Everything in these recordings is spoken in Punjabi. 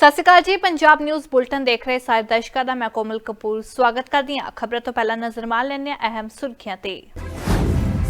ਸਤਿ ਸ਼੍ਰੀ ਅਕਾਲ ਜੀ, ਪੰਜਾਬ ਨਿਊਜ਼ ਬੁਲਟਨ ਦੇਖ ਰਹੇ ਸਾਰੇ ਦਰਸ਼ਕਾਂ ਦਾ, ਮੈਂ ਕੋਮਲ ਕਪੂਰ। ਸਵਾਗਤ ਕਰਦੀ ਹਾਂ। ਖਬਰਾਂ ਤੋਂ ਪਹਿਲਾਂ ਨਜ਼ਰ ਮਾਰ ਲੈਂਦੇ ਅਹਿਮ ਸੁਰਖੀਆਂ ਤੇ।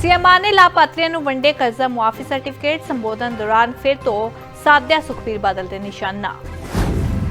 ਸੀਐਮ ਨੇ ਲਾਭਪਾਤਰੀਆਂ ਨੂੰ ਵੰਡੇ ਕਰਜ਼ਾ ਮੁਆਫੀ ਸਰਟੀਫਿਕੇਟ ਸੰਬੋਧਨ ਦੌਰਾਨ ਫਿਰ ਤੋਂ ਸਾਧਿਆ ਸੁਖਬੀਰ ਬਾਦਲ ਦੇ ਨਿਸ਼ਾਨਾ।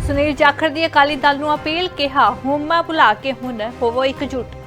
ਸੁਨੀਲ ਜਾਖੜ ਦੀ ਅਕਾਲੀ ਦਲ ਨੂੰ ਅਪੀਲ, ਕਿਹਾ ਹੁਮਾ ਭੁਲਾ ਕੇ ਹੁਣ ਹੋਵੋ ਇਕਜੁੱਟ।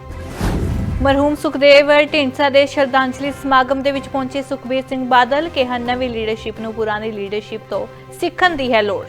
ਮਰਹੂਮ ਸੁਖਦੇਵ ਢੀਂਡਸਾ ਦੇ ਸ਼ਰਧਾਂਜਲੀ ਸਮਾਗਮ ਦੇ ਵਿੱਚ ਪਹੁੰਚੇ ਸੁਖਬੀਰ ਸਿੰਘ ਬਾਦਲ, ਕਿਹਾ, ਨਵੀਂ ਲੀਡਰਸ਼ਿਪ ਨੂੰ ਪੁਰਾਣੀ ਲੀਡਰਸ਼ਿਪ ਤੋਂ ਸਿੱਖਣ ਦੀ ਹੈ ਲੋੜ।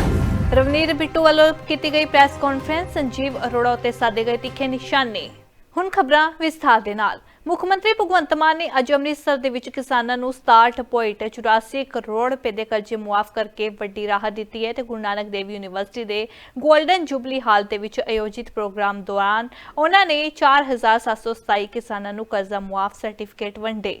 ਰਵਨੀਤ ਬਿੱਟੂ ਵੱਲੋਂ ਕੀਤੀ ਗਈ ਪ੍ਰੈਸ ਕਾਨਫਰੰਸ, ਸੰਜੀਵ ਅਰੋੜਾ ਉੱਤੇ ਸਾਧੇ ਗਏ ਤਿੱਖੇ ਨਿਸ਼ਾਨੇ। ਹੁਣ ਖਬਰਾਂ ਵਿਸਥਾਰ ਦੇ ਨਾਲ। ਮੁੱਖ ਮੰਤਰੀ ਭਗਵੰਤ ਮਾਨ ਨੇ ਅੱਜ ਅੰਮ੍ਰਿਤਸਰ ਦੇ ਵਿੱਚ ਕਿਸਾਨਾਂ ਨੂੰ 67.84 ਕਰੋੜ ਰੁਪਏ ਦੇ ਕਰਜ਼ੇ ਮੁਆਫ ਕਰਕੇ ਵੱਡੀ ਰਾਹਤ ਦਿੱਤੀ ਹੈ ਤੇ ਗੁਰੂ ਨਾਨਕ ਦੇਵ ਯੂਨੀਵਰਸਿਟੀ ਦੇ 골ਡਨ ਜੁਬਲੀ ਹਾਲ ਦੇ ਵਿੱਚ ਆਯੋਜਿਤ ਪ੍ਰੋਗਰਾਮ ਦੌਰਾਨ ਉਹਨਾਂ ਨੇ 4727 ਕਿਸਾਨਾਂ ਨੂੰ ਕਰਜ਼ਾ ਮੁਆਫ ਸਰਟੀਫਿਕੇਟ ਵੰਡੇ।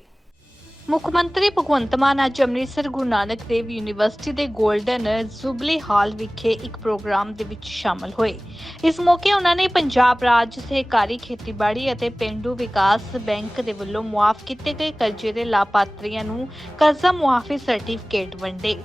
ਮੁੱਖ ਮੰਤਰੀ ਭਗਵੰਤ ਮਾਨ ਅੱਜ ਅੰਮ੍ਰਿਤਸਰ ਗੁਰੂ ਨਾਨਕ ਦੇਵ ਯੂਨੀਵਰਸਿਟੀ ਦੇ 골ਡਨ ਜ਼ੁਬਲੀ ਹਾਲ ਵਿਖੇ ਇੱਕ ਪ੍ਰੋਗਰਾਮ ਦੇ ਵਿੱਚ ਸ਼ਾਮਲ ਹੋਏ। ਇਸ ਮੌਕੇ ਉਹਨਾਂ ਨੇ ਪੰਜਾਬ ਰਾਜ ਸਹਿਕਾਰੀ ਖੇਤੀਬਾੜੀ ਅਤੇ ਪਿੰਡੂ ਵਿਕਾਸ ਬੈਂਕ ਦੇ ਵੱਲੋਂ ਮੁਆਫ ਕੀਤੇ ਗਏ ਕਰਜ਼ੇ ਦੇ ਲਾਭਪਾਤਰੀਆਂ ਨੂੰ ਕਰਜ਼ਾ ਮੁਆਫੀ ਸਰਟੀਫਿਕੇਟ ਵੰਡੇ।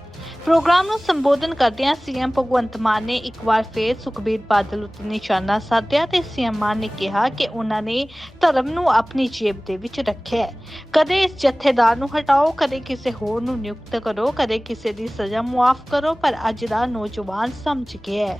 ਪ੍ਰੋਗਰਾਮ ਨੂੰ ਸੰਬੋਧਨ ਕਰਦਿਆਂ ਸੀਐਮ ਭਗਵੰਤ ਮਾਨ ਨੇ ਇੱਕ ਵਾਰ ਫੇਰ ਸੁਖਬੀਰ ਬਾਦਲ ਉੱਤੇ ਨਿਸ਼ਾਨਾ ਸਾਧਿਆ ਤੇ ਸੀਐਮ ਮਾਨ ਨੇ ਕਿਹਾ ਕਿ ਉਹਨਾਂ ਨੇ ਧਰਮ ਨੂੰ ਆਪਣੀ ਜੇਬ ਦੇ ਵਿੱਚ ਰੱਖਿਆ ਹੈ। ਕਦੇ ਇਸ ਜਥੇਦਾਰ ਨੂੰ ਹਟਾਓ, ਕਦੇ ਕਿਸੇ ਹੋਰ ਨੂੰ ਨਿਯੁਕਤ ਕਰੋ, ਕਦੇ ਕਿਸੇ ਦੀ ਸਜ਼ਾ ਮੁਆਫ ਕਰੋ, ਪਰ ਅੱਜ ਦਾ ਨੌਜਵਾਨ ਸਮਝ ਗਿਆ ਹੈ।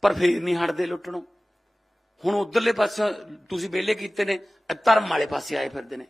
ਪਰ ਫੇਰ ਨਹੀਂ ਹਟਦੇ ਲੁੱਟਣੋਂ। ਹੁਣ ਉਧਰਲੇ ਪਾਸੇ ਤੁਸੀਂ ਵਿਹਲੇ ਕੀਤੇ ਨੇ ਇਹ ਧਰਮ ਵਾਲੇ ਪਾਸੇ ਆਏ ਫਿਰਦੇ ਨੇ।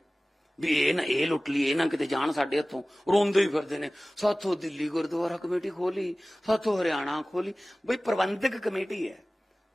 ਵੀ ਇਹ ਨਾ, ਇਹ ਲੁੱਟ ਲਈ, ਇਹ ਨਾ ਕਿਤੇ ਜਾਣ ਸਾਡੇ ਹੱਥੋਂ। ਰੋਂਦੇ ਹੀ ਫਿਰਦੇ ਨੇ। ਸਾਥੋਂ ਦਿੱਲੀ ਗੁਰਦੁਆਰਾ ਕਮੇਟੀ ਖੋਲੀ, ਸਾਥੋਂ ਹਰਿਆਣਾ ਖੋਲੀ। ਬਈ ਪ੍ਰਬੰਧਕ ਕਮੇਟੀ ਹੈ।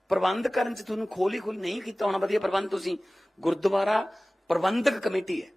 ਪ੍ਰਬੰਧ ਕਰਨ ਚ ਤੁਹਾਨੂੰ ਖੋਲੀ ਖੋਲੀ ਨਹੀਂ ਕੀਤਾ ਹੋਣਾ, ਵਧੀਆ ਪ੍ਰਬੰਧ ਤੁਸੀਂ। ਗੁਰਦੁਆਰਾ ਪ੍ਰਬੰਧਕ ਕਮੇਟੀ ਹੈ।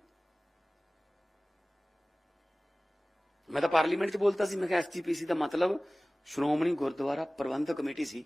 ਮੈਂ ਤਾਂ ਪਾਰਲੀਮੈਂਟ 'ਚ ਬੋਲਤਾ ਸੀ, ਮੈਂ ਕਿਹਾ ਐਸਜੀਪੀਸੀ ਦਾ ਮਤਲਬ ਸ਼੍ਰੋਮਣੀ ਗੁਰਦੁਆਰਾ ਪ੍ਰਬੰਧਕ ਕਮੇਟੀ ਸੀ।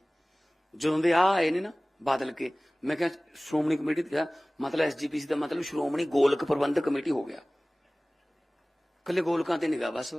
ਜਦੋਂ ਦੇ ਆ ਆਏ ਨੇ ਨਾ ਬਦਲ ਕੇ। ਮੈਂ ਕਿਹਾ, ਸ਼੍ਰੋਮਣੀ ਕਮੇਟੀ ਦਾ ਮਤਲਬ ਐਸਜੀਪੀਸੀ ਦਾ ਮਤਲਬ ਸ਼੍ਰੋਮਣੀ ਗੋਲਕ ਪ੍ਰਬੰਧਕ ਕਮੇਟੀ ਹੋ ਗਿਆ। ਕੱਲੇ ਗੋਲਕਾਂ ਤੇ ਨਿਗਾਹ ਬਸ।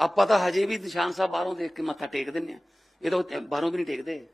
ਆਪਾਂ ਤਾਂ ਹਜੇ ਵੀ ਨਿਸ਼ਾਨ ਸਾਹਿਬ ਬਾਹਰੋਂ ਦੇਖ ਕੇ ਮੱਥਾ ਟੇਕ ਦਿੰਨੇ ਆ ਇਹ ਤਾਂ ਬਾਹਰੋਂ ਵੀ ਨਹੀਂ ਟੇਕਦੇ।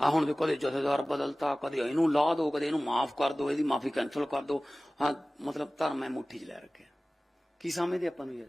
ਆ ਹੁਣ ਦੇਖੋ, ਕਦੇ ਜਥੇਦਾਰ ਬਦਲਤਾ, ਕਦੇ ਇਹਨੂੰ ਲਾ ਦੋ, ਕਦੇ ਇਹਨੂੰ ਮਾਫ ਕਰ ਦੋ, ਇਹਦੀ ਮਾਫੀ ਕੈਨਸਲ ਕਰ ਦੋ। ਹਾਂ, ਮਤਲਬ ਧਰਮ ਮੈਂ ਮੁੱਠੀ 'ਚ ਲੈ ਰੱਖਿਆ। ਕੀ ਸਮਝਦੇ ਆਪਾਂ ਨੂੰ ਯਾਰ?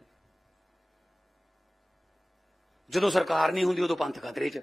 ਜਦੋਂ ਸਰਕਾਰ ਨਹੀਂ ਹੁੰਦੀ, ਉਦੋਂ ਪੰਥ ਖਤਰੇ 'ਚ।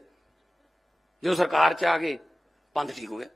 ਜਦੋਂ ਸਰਕਾਰ 'ਚ ਆ ਗਏ ਪੰਥ ਠੀਕ ਹੋ ਗਿਆ।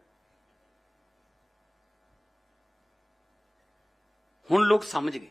ਹੁਣ ਲੋਕ ਸਮਝ ਗਏ।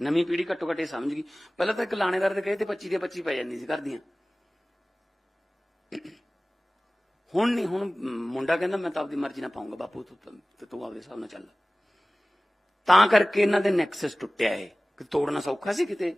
ਨਵੀਂ ਪੀੜ੍ਹੀ ਘੱਟੋ ਘੱਟ ਇਹ ਸਮਝ ਗਈ। ਪਹਿਲਾਂ ਤਾਂ ਇੱਕ ਲਾਣੇਦਾਰ ਦੇ ਕਹੇ ਤੇ 25 ਦੇ 25 ਪੈ ਜਾਂਦੀ ਸੀ ਘਰ ਦੀਆਂ ਹੁਣ ਨਹੀਂ, ਹੁਣ ਮੁੰਡਾ ਕਹਿੰਦਾ, ਮੈਂ ਤਾਂ ਆਪਦੀ ਮਰਜ਼ੀ ਨਾਲ ਪਾਉਂਗਾ ਬਾਪੂ, ਤੂੰ ਤੇ, ਤੂੰ ਆਪਦੇ ਹਿਸਾਬ ਨਾਲ ਚੱਲ। ਤਾਂ ਕਰਕੇ ਇਹਨਾਂ ਦੇ ਨੈਕਸਸ ਟੁੱਟਿਆ ਹੈ ਕਿ ਤੋੜਨਾ ਸੌਖਾ ਸੀ ਕਿਤੇ?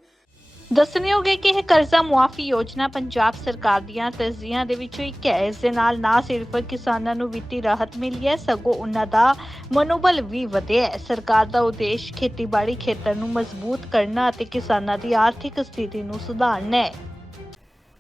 ਦੱਸਣਯੋਗ ਹੈ ਕਿ ਇਹ ਕਰਜ਼ਾ ਮੁਆਫੀ ਯੋਜਨਾ ਪੰਜਾਬ ਸਰਕਾਰ ਦੀਆਂ ਤਰਜੀਹਾਂ ਦੇ ਵਿੱਚੋਂ ਇੱਕ ਹੈ। ਇਸ ਦੇ ਨਾਲ ਨਾ ਸਿਰਫ ਕਿਸਾਨਾਂ ਨੂੰ ਵਿੱਤੀ ਰਾਹਤ ਮਿਲੀ ਹੈ, ਸਗੋਂ ਉਹਨਾਂ ਦਾ ਮਨੋਬਲ ਵੀ ਵਧਿਆ ਹੈ। ਸਰਕਾਰ ਦਾ ਉਦੇਸ਼ ਖੇਤੀਬਾੜੀ ਖੇਤਰ ਨੂੰ ਮਜ਼ਬੂਤ ਕਰਨਾ ਅਤੇ ਕਿਸਾਨਾਂ ਦੀ ਆਰਥਿਕ ਸਥਿਤੀ ਨੂੰ ਸੁਧਾਰਨਾ ਹੈ।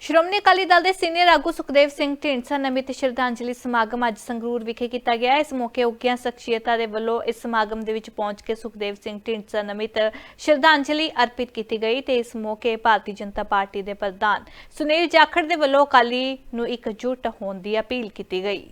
ਸ਼੍ਰੋਮਣੀ ਅਕਾਲੀ ਦਲ ਦੇ ਸੀਨੀਅਰ ਆਗੂ ਸੁਖਦੇਵ ਸਿੰਘ ਢੀਂਡਸਾ ਨਮਿਤ ਸ਼ਰਧਾਂਜਲੀ ਸਮਾਗਮ ਅੱਜ ਸੰਗਰੂਰ ਵਿਖੇ ਕੀਤਾ ਗਿਆ। ਇਸ ਮੌਕੇ ਉੱਘੀਆਂ ਸ਼ਖਸੀਅਤਾਂ ਦੇ ਵੱਲੋਂ ਇਸ ਸਮਾਗਮ ਦੇ ਵਿੱਚ ਪਹੁੰਚ ਕੇ ਸੁਖਦੇਵ ਸਿੰਘ ਢੀਂਡਸਾ ਨਮਿਤ ਸ਼ਰਧਾਂਜਲੀ ਅਰਪਿਤ ਕੀਤੀ ਗਈ ਤੇ ਇਸ ਮੌਕੇ ਭਾਰਤੀ ਜਨਤਾ ਪਾਰਟੀ ਦੇ ਪ੍ਰਧਾਨ ਸੁਨੀਲ ਜਾਖੜ ਦੇ ਵੱਲੋਂ ਅਕਾਲੀ ਨੂੰ ਇਕਜੁੱਟ ਹੋਣ ਦੀ ਅਪੀਲ ਕੀਤੀ ਗਈ।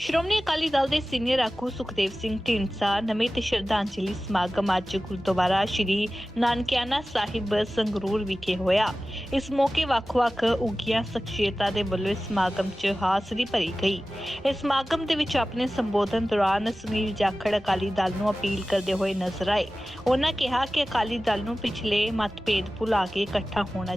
ਸ਼੍ਰੋਮਣੀ ਅਕਾਲੀ ਦਲ ਦੇ ਸੀਨੀਅਰ ਆਗੂ ਸੁਖਦੇਵ ਸਿੰਘ ਢੀਂਡਸਾ ਨਮਿਤ ਸ਼ਰਧਾਂਜਲੀ ਸਮਾਗਮ ਅੱਜ ਗੁਰਦੁਆਰਾ ਸ਼੍ਰੀ ਨਾਨਕਿਆਨਾ ਸਾਹਿਬ ਸੰਗਰੂਰ ਵਿਖੇ ਹੋਇਆ। ਇਸ ਮੌਕੇ ਵੱਖ-ਵੱਖ ਉੱਘੀਆਂ ਸ਼ਖਸੀਅਤਾਂ ਦੇ ਵੱਲੋਂ ਇਸ ਸਮਾਗਮ 'ਚ ਹਾਜ਼ਰੀ ਭਰੀ ਗਈ। ਇਸ ਸਮਾਗਮ ਦੇ ਵਿੱਚ ਆਪਣੇ ਸੰਬੋਧਨ ਦੌਰਾਨ ਸੁਨੀਲ ਜਾਖੜ ਅਕਾਲੀ ਦਲ ਨੂੰ ਅਪੀਲ ਕਰਦੇ ਹੋਏ ਨਜ਼ਰ ਆਏ। ਉਹਨਾਂ ਕਿਹਾ ਕਿ ਅਕਾਲੀ ਦਲ ਨੂੰ ਪਿਛਲੇ ਮਤਭੇਦ ਭੁਲਾ ਕੇ ਇਕੱਠਾ ਹੋਣਾ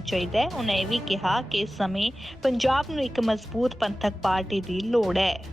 ਚਾਹੀਦਾ ਹੈ। ਉਹਨਾਂ ਇਹ ਵੀ ਕਿਹਾ ਕਿ ਇਸ ਸਮੇਂ ਪੰਜਾਬ ਨੂੰ ਇੱਕ ਮਜ਼ਬੂਤ ਪੰਥਕ ਪਾਰਟੀ ਦੀ ਲੋੜ ਹੈ।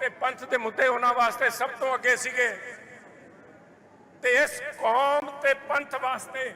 ਤੇ ਪੰਥ ਦੇ ਮੁੱਦੇ ਉਹਨਾਂ ਵਾਸਤੇ ਸਭ ਤੋਂ ਅੱਗੇ ਸੀਗੇ। ਤੇ ਇਸ ਕੌਮ ਤੇ ਪੰਥ ਵਾਸਤੇ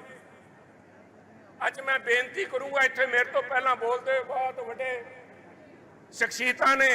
ਅੱਜ ਮੈਂ ਬੇਨਤੀ ਕਰੂੰਗਾ, ਇੱਥੇ ਮੇਰੇ ਤੋਂ ਪਹਿਲਾਂ ਬੋਲਦੇ ਬਹੁਤ ਵੱਡੇ ਸ਼ਖਸੀਅਤਾਂ ਨੇ।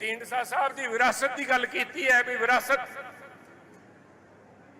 ਢੀਂਡਸਾ ਸਾਹਿਬ ਦੀ ਵਿਰਾਸਤ ਦੀ ਗੱਲ ਕੀਤੀ ਹੈ ਵੀ ਵਿਰਾਸਤ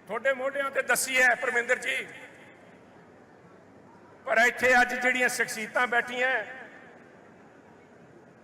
ਤੁਹਾਡੇ ਮੋਢਿਆਂ ਤੇ ਦੱਸੀ ਹੈ ਪਰਮਿੰਦਰ ਜੀ। ਪਰ ਇੱਥੇ ਅੱਜ ਜਿਹੜੀਆਂ ਸ਼ਖਸੀਅਤਾਂ ਬੈਠੀਆਂ,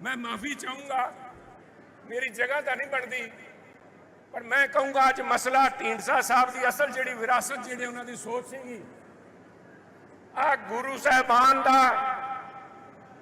ਮੈਂ ਮਾਫੀ ਚਾਹੂੰਗਾ। ਮੇਰੀ ਜਗ੍ਹਾ ਤਾਂ ਨਹੀਂ ਬਣਦੀ। ਪਰ ਮੈਂ ਕਹੂੰਗਾ, ਅੱਜ ਮਸਲਾ ਢੀਂਡਸਾ ਸਾਹਿਬ ਦੀ ਅਸਲ ਜਿਹੜੀ ਵਿਰਾਸਤ ਜਿਹੜੀ ਉਹਨਾਂ ਦੀ ਸੋਚ ਸੀਗੀ ਆ ਗੁਰੂ ਸਾਹਿਬਾਨ ਦਾ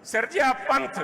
ਸਿਰਜਿਆ ਪੰਥ,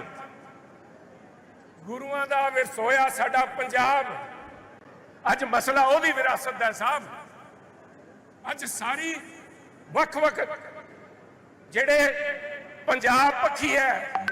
ਗੁਰੂਆਂ ਦਾ ਵਿਰਸੋਇਆ ਸਾਡਾ ਪੰਜਾਬ, ਅੱਜ ਮਸਲਾ ਉਹ ਵੀ ਵਿਰਾਸਤ ਦਾ ਸਾਹਿਬ। ਅੱਜ ਸਾਰੀ ਵੱਖ-ਵੱਖ ਜਿਹੜੇ ਪੰਜਾਬ ਪੱਖੀ ਹੈ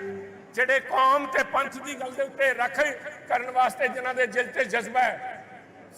ਜਿਹੜੇ ਕੌਮ ਤੇ ਪੰਥ ਦੀ ਗੱਲ ਦੇ ਉੱਤੇ ਰੱਖ ਕਰਨ ਵਾਸਤੇ ਜਿਨ੍ਹਾਂ ਦੇ ਦਿਲ ਤੇ ਜਜ਼ਬਾ ਹੈ,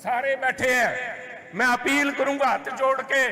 ਸਾਰੇ ਬੈਠੇ ਹੈ। ਮੈਂ ਅਪੀਲ ਕਰੂੰਗਾ ਹੱਥ ਜੋੜ ਕੇ,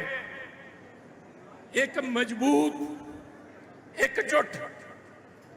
ਇੱਕ ਮਜ਼ਬੂਤ ਇਕਜੁੱਟ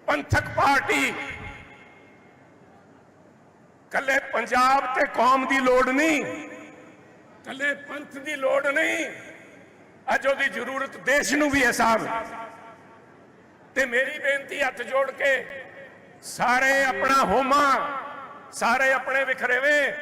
ਪੰਥਕ ਪਾਰਟੀ ਕੱਲੇ ਪੰਜਾਬ ਤੇ ਕੌਮ ਦੀ ਲੋੜ ਨਹੀਂ, ਕੱਲੇ ਪੰਥ ਦੀ ਲੋੜ ਨਹੀਂ, ਅੱਜ ਉਹਦੀ ਜ਼ਰੂਰਤ ਦੇਸ਼ ਨੂੰ ਵੀ ਹੈ ਸਾਹਿਬ ਤੇ ਮੇਰੀ ਬੇਨਤੀ ਹੱਥ ਜੋੜ ਕੇ ਸਾਰੇ ਆਪਣਾ ਹੋਮਾ, ਸਾਰੇ ਆਪਣੇ ਵਿਖਰੇਵੇ,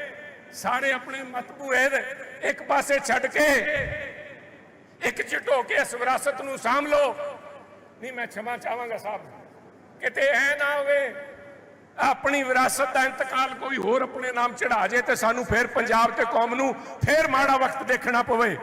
ਸਾਰੇ ਆਪਣੇ ਮਤਭੂਏ ਇੱਕ ਪਾਸੇ ਛੱਡ ਕੇ, ਇੱਕ ਚਿੱਟ ਹੋ ਕੇ ਇਸ ਵਿਰਾਸਤ ਨੂੰ ਸਾਂਭ ਲੋ ਨਹੀਂ, ਮੈਂ ਛਮਾ ਚਾਹਾਂਗਾ ਸਾਹਿਬ, ਕਿਤੇ ਐ ਨਾ ਹੋਵੇ, ਆਪਣੀ ਵਿਰਾਸਤ ਦਾ ਇੰਤਕਾਲ ਕੋਈ ਹੋਰ ਆਪਣੇ ਨਾਮ ਚੜਾ ਜੇ ਤੇ ਸਾਨੂੰ ਫੇਰ ਪੰਜਾਬ ਤੇ ਕੌਮ ਨੂੰ ਫੇਰ ਮਾੜਾ ਵਕਤ ਦੇਖਣਾ ਪਵੇ।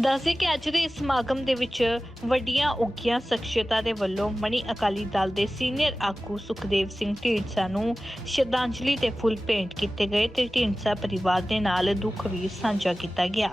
ਦੱਸਦੇ ਕਿ ਅੱਜ ਦੇ ਇਸ ਸਮਾਗਮ ਦੇ ਵਿੱਚ ਵੱਡੀਆਂ ਉੱਗੀਆਂ ਸ਼ਖਸੀਅਤਾਂ ਦੇ ਵੱਲੋਂ ਮਣੀ ਅਕਾਲੀ ਦਲ ਦੇ ਸੀਨੀਅਰ ਆਗੂ ਸੁਖਦੇਵ ਸਿੰਘ ਢੀਂਡਸਾ ਨੂੰ ਸ਼ਰਧਾਂਜਲੀ ਤੇ ਫੁੱਲ ਭੇਂਟ ਕੀਤੇ ਗਏ ਤੇ ਢੀਂਡਸਾ ਪਰਿਵਾਰ ਦੇ ਨਾਲ ਦੁੱਖ ਵੀ ਸਾਂਝਾ ਕੀਤਾ ਗਿਆ।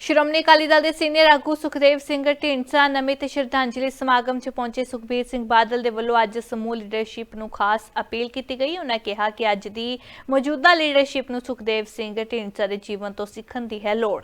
ਸ਼੍ਰੋਮਣੀ ਅਕਾਲੀ ਦਲ ਦੇ ਸੀਨੀਅਰ ਆਗੂ ਸੁਖਦੇਵ ਸਿੰਘ ਢੀਂਡਸਾ ਨਮਿਤ ਸ਼ਰਧਾਂਜਲੀ ਸਮਾਗਮ 'ਚ ਪਹੁੰਚੇ ਸੁਖਬੀਰ ਸਿੰਘ ਬਾਦਲ ਦੇ ਵੱਲੋਂ ਅੱਜ ਸਮੂਹ ਲੀਡਰਸ਼ਿਪ ਨੂੰ ਖਾਸ ਅਪੀਲ ਕੀਤੀ ਗਈ। ਉਹਨਾਂ ਕਿਹਾ ਕਿ ਅੱਜ ਦੀ ਮੌਜੂਦਾ ਲੀਡਰਸ਼ਿਪ ਨੂੰ ਸੁਖਦੇਵ ਸਿੰਘ ਢੀਂਡਸਾ ਦੇ ਜੀਵਨ ਤੋਂ ਸਿੱਖਣ ਦੀ ਹੈ ਲੋੜ।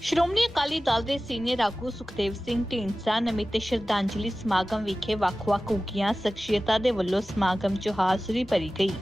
ਸ਼੍ਰੋਮਣੀ ਅਕਾਲੀ ਦਲ ਦੇ ਸੀਨੀਅਰ ਆਗੂ ਸੁਖਦੇਵ ਸਿੰਘ ਢੀਂਡਸਾ ਨਮਿਤ ਸ਼ਰਧਾਂਜਲੀ ਸਮਾਗਮ ਵਿਖੇ ਵੱਖ-ਵੱਖ ਉੱਘੀਆਂ ਸ਼ਖਸੀਅਤਾਂ ਦੇ ਵੱਲੋਂ ਸਮਾਗਮ 'ਚ ਹਾਜ਼ਰੀ ਭਰੀ ਗਈ।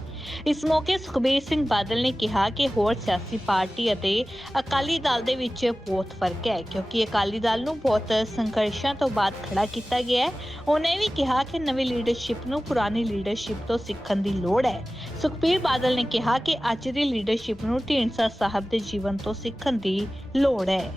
ਇਸ ਮੌਕੇ ਸੁਖਬੀਰ ਸਿੰਘ ਬਾਦਲ ਨੇ ਕਿਹਾ ਕਿ ਹੋਰ ਸਿਆਸੀ ਪਾਰਟੀ ਅਤੇ ਅਕਾਲੀ ਦਲ ਦੇ ਵਿੱਚ ਬਹੁਤ ਫ਼ਰਕ ਹੈ, ਕਿਉਂਕਿ ਅਕਾਲੀ ਦਲ ਨੂੰ ਬਹੁਤ ਸੰਘਰਸ਼ਾਂ ਤੋਂ ਬਾਅਦ ਖੜਾ ਕੀਤਾ ਗਿਆ ਹੈ। ਉਹਨੇ ਵੀ ਕਿਹਾ ਕਿ ਨਵੀਂ ਲੀਡਰਸ਼ਿਪ ਨੂੰ ਪੁਰਾਣੀ ਲੀਡਰਸ਼ਿਪ ਤੋਂ ਸਿੱਖਣ ਦੀ ਲੋੜ ਹੈ। ਸੁਖਬੀਰ ਬਾਦਲ ਨੇ ਕਿਹਾ ਕਿ ਅੱਜ ਦੀ ਲੀਡਰਸ਼ਿਪ ਨੂੰ ਢੀਂਡਸਾ ਸਾਹਿਬ ਦੇ ਜੀਵਨ ਤੋਂ ਸਿੱਖਣ ਦੀ ਲੋੜ ਹੈ।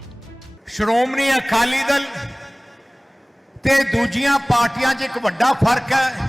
ਸ਼੍ਰੋਮਣੀ ਅਕਾਲੀ ਦਲ ਤੇ ਦੂਜੀਆਂ ਪਾਰਟੀਆਂ 'ਚ ਇੱਕ ਵੱਡਾ ਫ਼ਰਕ ਹੈ।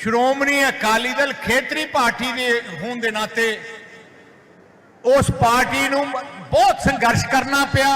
ਸ਼੍ਰੋਮਣੀ ਅਕਾਲੀ ਦਲ ਖੇਤਰੀ ਪਾਰਟੀ ਦੇ ਹੋਣ ਦੇ ਨਾਤੇ ਉਸ ਪਾਰਟੀ ਨੂੰ ਬਹੁਤ ਸੰਘਰਸ਼ ਕਰਨਾ ਪਿਆ,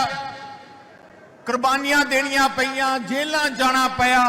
ਕੁਰਬਾਨੀਆਂ ਦੇਣੀਆਂ ਪਈਆਂ, ਜੇਲ੍ਹਾਂ ਜਾਣਾ ਪਿਆ,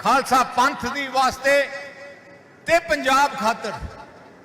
ਖਾਲਸਾ ਪੰਥ ਦੀ ਵਾਸਤੇ ਤੇ ਪੰਜਾਬ ਖਾਤਰ।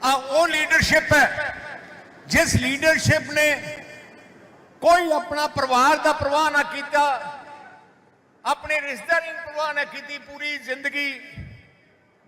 ਆ ਉਹ ਲੀਡਰਸ਼ਿਪ ਹੈ, ਜਿਸ ਲੀਡਰਸ਼ਿਪ ਨੇ ਕੋਈ ਆਪਣਾ ਪਰਿਵਾਰ ਦਾ ਪ੍ਰਵਾਹ ਨਾ ਕੀਤਾ, ਆਪਣੇ ਰਿਸ਼ਤੇਦਾਰੀ ਦੀ ਪ੍ਰਵਾਹ ਨਾ ਕੀਤੀ, ਪੂਰੀ ਜ਼ਿੰਦਗੀ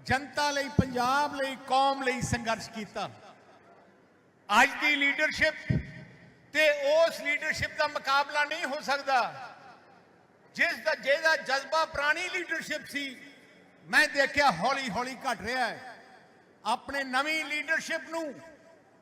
ਜਨਤਾ ਲਈ, ਪੰਜਾਬ ਲਈ, ਕੌਮ ਲਈ ਸੰਘਰਸ਼ ਕੀਤਾ। ਅੱਜ ਦੀ ਲੀਡਰਸ਼ਿਪ ਤੇ ਉਸ ਲੀਡਰਸ਼ਿਪ ਦਾ ਮੁਕਾਬਲਾ ਨਹੀਂ ਹੋ ਸਕਦਾ, ਜਿਸ ਦਾ, ਜਿਹਦਾ ਜਜ਼ਬਾ ਪੁਰਾਣੀ ਲੀਡਰਸ਼ਿਪ ਸੀ, ਮੈਂ ਦੇਖਿਆ ਹੌਲੀ ਹੌਲੀ ਘਟ ਰਿਹਾ ਹੈ। ਆਪਣੇ ਨਵੀਂ ਲੀਡਰਸ਼ਿਪ ਨੂੰ,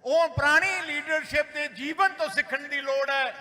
ਉਹ ਪੁਰਾਣੀ ਲੀਡਰਸ਼ਿਪ ਦੇ ਜੀਵਨ ਤੋਂ ਸਿੱਖਣ ਦੀ ਲੋੜ ਹੈ।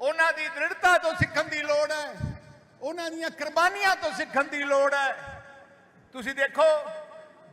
ਉਹਨਾਂ ਦੀ ਦ੍ਰਿੜਤਾ ਤੋਂ ਸਿੱਖਣ ਦੀ ਲੋੜ ਹੈ। ਉਹਨਾਂ ਦੀਆਂ ਕੁਰਬਾਨੀਆਂ ਤੋਂ ਸਿੱਖਣ ਦੀ ਲੋੜ ਹੈ। ਤੁਸੀਂ ਦੇਖੋ,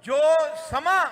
ਜੋ ਸਮਾਂ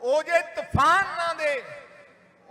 ਉਹ ਜੇ ਤੂਫਾਨਾਂ ਦੇ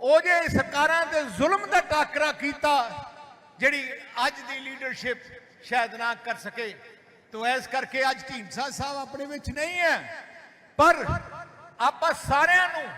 ਉਹ ਜੇ ਸਰਕਾਰਾਂ ਦੇ ਜ਼ੁਲਮ ਦਾ ਟਾਕਰਾ ਕੀਤਾ, ਜਿਹੜੀ ਅੱਜ ਦੀ ਲੀਡਰਸ਼ਿਪ ਸ਼ਾਇਦ ਨਾ ਕਰ ਸਕੇ। ਤੋ ਇਸ ਕਰਕੇ ਅੱਜ ਢੀਂਡਸਾ ਸਾਹਿਬ ਆਪਣੇ ਵਿੱਚ ਨਹੀਂ ਹੈ, ਪਰ ਆਪਾਂ ਸਾਰਿਆਂ ਨੂੰ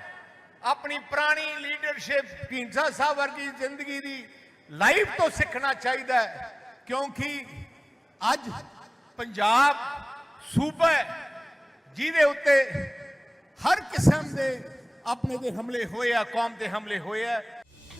ਆਪਣੀ ਪੁਰਾਣੀ ਲੀਡਰਸ਼ਿਪ ਢੀਂਡਸਾ ਸਾਹਿਬ ਵਰਗੀ ਜ਼ਿੰਦਗੀ ਦੀ ਲਾਈਫ ਤੋਂ ਸਿੱਖਣਾ ਚਾਹੀਦਾ ਹੈ, ਕਿਉਂਕਿ ਅੱਜ ਪੰਜਾਬ ਸੂਬਾ ਜਿਹਦੇ ਉੱਤੇ ਹਰ ਕਿਸਮ ਦੇ ਆਪਣੇ ਦੇ ਹਮਲੇ ਹੋਏ ਆ, ਕੌਮ ਦੇ ਹਮਲੇ ਹੋਏ ਆ।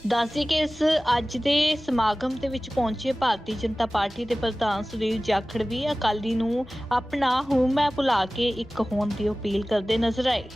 ਦੱਸਦੀ ਕਿ ਇਸ ਅੱਜ ਦੇ ਸਮਾਗਮ ਦੇ ਵਿੱਚ ਪਹੁੰਚੇ ਭਾਰਤੀ ਜਨਤਾ ਪਾਰਟੀ ਦੇ ਪ੍ਰਧਾਨ ਸੁਨੀਲ ਜਾਖੜ ਵੀ ਅਕਾਲੀ ਨੂੰ ਆਪਣਾ ਹੂੰ ਮੈਂ ਭੁਲਾ ਕੇ ਇੱਕ ਹੋਣ ਦੀ ਅਪੀਲ ਕਰਦੇ ਨਜ਼ਰ ਆਏ।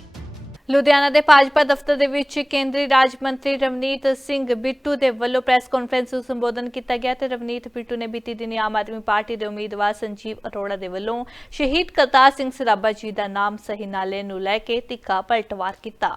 ਲੁਧਿਆਣਾ ਦੇ ਭਾਜਪਾ ਦਫ਼ਤਰ ਦੇ ਵਿੱਚ ਕੇਂਦਰੀ ਰਾਜ ਮੰਤਰੀ ਰਵਨੀਤ ਸਿੰਘ ਬਿੱਟੂ ਦੇ ਵੱਲੋਂ ਪ੍ਰੈਸ ਕਾਨਫਰੰਸ ਨੂੰ ਸੰਬੋਧਨ ਕੀਤਾ ਗਿਆ ਤੇ ਰਵਨੀਤ ਬਿੱਟੂ ਨੇ ਬੀਤੀ ਦਿਨੀ ਆਮ ਆਦਮੀ ਪਾਰਟੀ ਦੇ ਉਮੀਦਵਾਰ ਸੰਜੀਵ ਅਰੋੜਾ ਦੇ ਵੱਲੋਂ ਸ਼ਹੀਦ ਕਰਤਾਰ ਸਿੰਘ ਸਰਾਭਾ ਜੀ ਦਾ ਨਾਮ ਸਹੀ ਨਾਲੇ ਨੂੰ ਲੈ ਕੇ ਤਿੱਖਾ ਪਲਟਵਾਰ ਕੀਤਾ।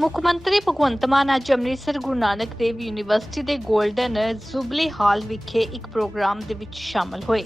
ਮੁੱਖ ਮੰਤਰੀ ਭਗਵੰਤ ਮਾਨ ਅੱਜ ਅੰਮ੍ਰਿਤਸਰ ਗੁਰੂ ਨਾਨਕ ਦੇਵ ਯੂਨੀਵਰਸਿਟੀ ਦੇ 골ਡਨ ਜ਼ੁਬਲੀ ਹਾਲ ਵਿਖੇ ਇੱਕ ਪ੍ਰੋਗਰਾਮ ਦੇ ਵਿੱਚ ਸ਼ਾਮਲ ਹੋਏ।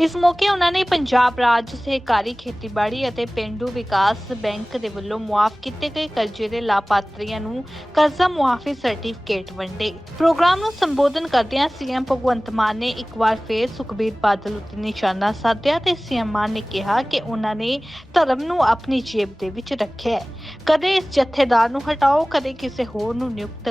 ਇਸ ਮੌਕੇ ਉਹਨਾਂ ਨੇ ਪੰਜਾਬ ਰਾਜ ਸਹਿਕਾਰੀ ਖੇਤੀਬਾੜੀ ਅਤੇ ਪਿੰਡੂ ਵਿਕਾਸ ਬੈਂਕ ਦੇ ਵੱਲੋਂ ਮੁਆਫ ਕੀਤੇ ਗਏ ਕਰਜ਼ੇ ਦੇ ਲਾਭਪਾਤਰੀਆਂ ਨੂੰ ਕਰਜ਼ਾ ਮੁਆਫੀ ਸਰਟੀਫਿਕੇਟ ਵੰਡੇ। ਪ੍ਰੋਗਰਾਮ ਨੂੰ ਸੰਬੋਧਨ ਕਰਦਿਆਂ ਸੀਐਮ ਭਗਵੰਤ ਮਾਨ ਨੇ ਇੱਕ ਵਾਰ ਫੇਰ ਸੁਖਬੀਰ ਬਾਦਲ ਉੱਤੇ ਨਿਸ਼ਾਨਾ ਸਾਧਿਆ ਤੇ ਸੀਐਮ ਮਾਨ ਨੇ ਕਿਹਾ ਕਿ ਉਹਨਾਂ ਨੇ ਧਰਮ ਨੂੰ ਆਪਣੀ ਜੇਬ ਦੇ ਵਿੱਚ ਰੱਖਿਆ ਕਦੇ ਇਸ ਜਥੇਦਾਰ ਨੂੰ ਹਟਾਓ ਕਦੇ ਕਿਸੇ ਹੋਰ ਨੂੰ ਨਿਯੁਕਤ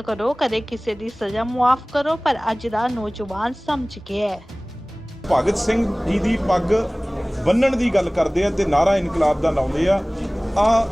ਕਰੋ ਕਦੇ ਕਿਸੇ ਦੀ ਸਜ਼ਾ ਮੁਆਫ ਕਰੋ ਪਰ ਅੱਜ ਦਾ ਨੌਜਵਾਨ ਸਮਝ ਗਿਆ ਹੈ ਭਗਤ ਸਿੰਘ ਜੀ ਦੀ ਪੱਗ ਬੰਨਣ ਦੀ ਗੱਲ ਕਰਦੇ ਆ ਤੇ ਨਾਰਾ ਇਨਕਲਾਬ ਦਾ ਲਾਉਂਦੇ ਆ ਆ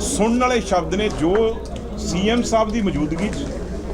ਸੁਣਨ ਵਾਲੇ ਸ਼ਬਦ ਨੇ ਜੋ ਸੀਐਮ ਸਾਹਿਬ ਦੀ ਮੌਜੂਦਗੀ 'ਚ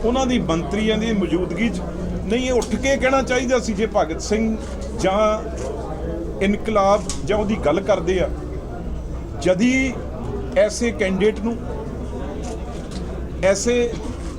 ਉਹਨਾਂ ਦੀ ਮੰਤਰੀਆਂ ਦੀ ਮੌਜੂਦਗੀ 'ਚ ਨਹੀਂ ਇਹ ਉੱਠ ਕੇ ਕਹਿਣਾ ਚਾਹੀਦਾ ਸੀ ਜੇ ਭਗਤ ਸਿੰਘ ਜਾਂ ਇਨਕਲਾਬ ਜਾਂ ਉਹਦੀ ਗੱਲ ਕਰਦੇ ਆ ਜਦੀ ਐਸੇ ਕੈਂਡੀਡੇਟ ਨੂੰ ਐਸੇ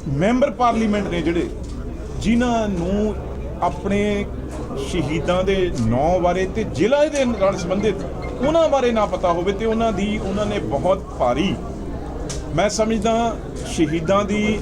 ਮੈਂਬਰ ਪਾਰਲੀਮੈਂਟ ਨੇ ਜਿਹੜੇ ਜਿਨ੍ਹਾਂ ਨੂੰ ਆਪਣੇ ਸ਼ਹੀਦਾਂ ਦੇ ਨਾਂ ਬਾਰੇ ਤੇ ਜ਼ਿਲ੍ਹਾ ਦੇ ਨਾਲ ਸੰਬੰਧਿਤ ਉਹਨਾਂ ਬਾਰੇ ਨਾ ਪਤਾ ਹੋਵੇ ਤੇ ਉਹਨਾਂ ਦੀ, ਉਹਨਾਂ ਨੇ ਬਹੁਤ ਭਾਰੀ, ਮੈਂ ਸਮਝਦਾ ਸ਼ਹੀਦਾਂ ਦੀ,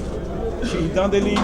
ਸ਼ਹੀਦਾਂ ਦੇ ਲਈ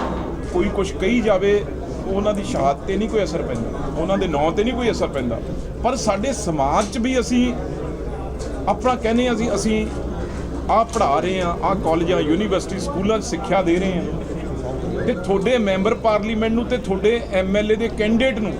ਕੋਈ ਕੁਝ ਕਹੀ ਜਾਵੇ, ਉਹਨਾਂ ਦੀ ਸ਼ਹਾਦਤ ਤੇ ਨਹੀਂ ਕੋਈ ਅਸਰ ਪੈਂਦਾ, ਉਹਨਾਂ ਦੇ ਨਾਂ ਤੇ ਨਹੀਂ ਕੋਈ ਅਸਰ ਪੈਂਦਾ। ਪਰ ਸਾਡੇ ਸਮਾਜ 'ਚ ਵੀ ਅਸੀਂ ਆਪਣਾ ਕਹਿੰਦੇ ਹਾਂ, ਅਸੀਂ ਅਸੀਂ ਆਹ ਪੜ੍ਹਾ ਰਹੇ ਹਾਂ, ਆਹ ਕਾਲਜਾਂ ਯੂਨੀਵਰਸਿਟੀ ਸਕੂਲਾਂ 'ਚ ਸਿੱਖਿਆ ਦੇ ਰਹੇ ਹਾਂ। ਤੇ ਤੁਹਾਡੇ ਮੈਂਬਰ ਪਾਰਲੀਮੈਂਟ ਨੂੰ ਤੇ ਤੁਹਾਡੇ ਐਮਐਲਏ ਦੇ ਕੈਂਡੀਡੇਟ ਨੂੰ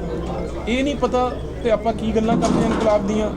ਇਹ ਨਹੀਂ ਪਤਾ ਤੇ ਆਪਾਂ ਕੀ ਗੱਲਾਂ ਕਰਦੇ ਹਾਂ ਇਨਕਲਾਬ ਦੀਆਂ।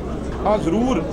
ਆ ਜ਼ਰੂਰ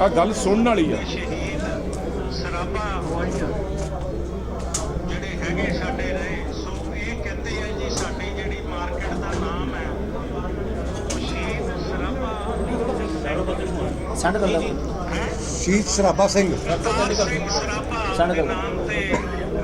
ਆ ਗੱਲ ਸੁਣਨ ਵਾਲੀ ਆ। ਜਿਹੜੇ ਹੈਗੇ ਸਾਡੇ ਰਹੇ ਸੋ ਇਹ ਕਹਿੰਦੇ ਆ ਜੀ ਸਾਡੀ ਜਿਹੜੀ ਮਾਰਕੀਟ ਦਾ ਨਾਮ ਹੈ ਉਹ ਸ਼ਹੀਦ ਸਰਾਬਾ ਸੈਂਡ ਕਰ ਲਓ ਸ਼ਹੀਦ ਸਰਾਭਾ ਸਿੰਘ। ਸੈਂਡ ਕਰ ਦਿਓ। ਨਾਮ ਤੇ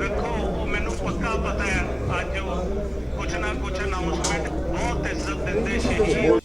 ਰੱਖੋ ਉਹ ਮੈਨੂੰ ਪੱਕਾ ਪਤਾ ਹੈ ਅੱਜ ਉਹ ਕੁਛ ਨਾ ਕੁਛ ਅਨਾਉਂਸਮੈਂਟ ਬਹੁਤ ਇੱਜ਼ਤ ਦਿੰਦੇ ਸ਼ਹੀਦ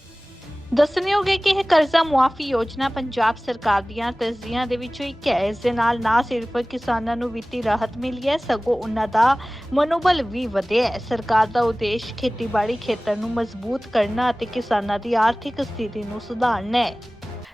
ਦੱਸਣਯੋਗ ਹੈ ਕਿ ਇਹ ਕਰਜ਼ਾ ਮੁਆਫੀ ਯੋਜਨਾ ਪੰਜਾਬ ਸਰਕਾਰ ਦੀਆਂ ਤਰਜੀਹਾਂ ਦੇ ਵਿੱਚੋਂ ਇੱਕ ਹੈ। ਇਸ ਦੇ ਨਾਲ ਨਾ ਸਿਰਫ ਕਿਸਾਨਾਂ ਨੂੰ ਵਿੱਤੀ ਰਾਹਤ ਮਿਲੀ ਹੈ ਸਗੋਂ ਉਹਨਾਂ ਦਾ ਮਨੋਬਲ ਵੀ ਵਧਿਆ ਹੈ। ਸਰਕਾਰ ਦਾ ਉਦੇਸ਼ ਖੇਤੀਬਾੜੀ ਖੇਤਰ ਨੂੰ ਮਜ਼ਬੂਤ ਕਰਨਾ ਅਤੇ ਕਿਸਾਨਾਂ ਦੀ ਆਰਥਿਕ ਸਥਿਤੀ ਨੂੰ ਸੁਧਾਰਨਾ ਹੈ।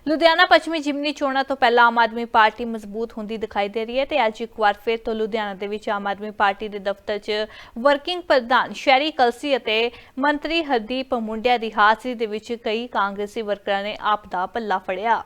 ਲੁਧਿਆਣਾ ਪੱਛਮੀ ਜਿਮਨੀ ਚੋਣਾਂ ਤੋਂ ਪਹਿਲਾਂ ਆਮ ਆਦਮੀ ਪਾਰਟੀ ਮਜ਼ਬੂਤ ਹੁੰਦੀ ਦਿਖਾਈ ਦੇ ਰਹੀ ਹੈ ਤੇ ਅੱਜ ਇੱਕ ਵਾਰ ਫਿਰ ਤੋਂ ਲੁਧਿਆਣਾ ਦੇ ਵਿੱਚ ਆਮ ਆਦਮੀ ਪਾਰਟੀ ਦੇ ਦਫ਼ਤਰ 'ਚ ਵਰਕਿੰਗ ਪ੍ਰਧਾਨ ਸ਼ੈਰੀ ਕਲਸੀ ਅਤੇ ਮੰਤਰੀ ਹਰਦੀਪ ਮੁੰਡਿਆ ਦੀ ਹਾਜ਼ਰੀ ਦੇ ਵਿੱਚ ਕਈ ਕਾਂਗਰਸੀ ਵਰਕਰਾਂ ਨੇ ਆਪ ਦਾ ਪੱਲਾ ਫੜਿਆ।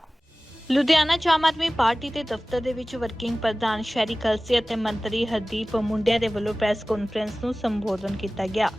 ਲੁਧਿਆਣਾ 'ਚ ਆਮ ਆਦਮੀ ਪਾਰਟੀ ਦੇ ਦਫ਼ਤਰ ਦੇ ਵਿੱਚ ਵਰਕਿੰਗ ਪ੍ਰਧਾਨ ਸ਼ਹਿਰੀ ਕਲਸੀ ਅਤੇ ਮੰਤਰੀ ਹਰਦੀਪ ਮੁੰਡਿਆ ਦੇ ਵੱਲੋਂ ਪ੍ਰੈਸ ਕਾਨਫਰੰਸ ਨੂੰ ਸੰਬੋਧਨ ਕੀਤਾ ਗਿਆ।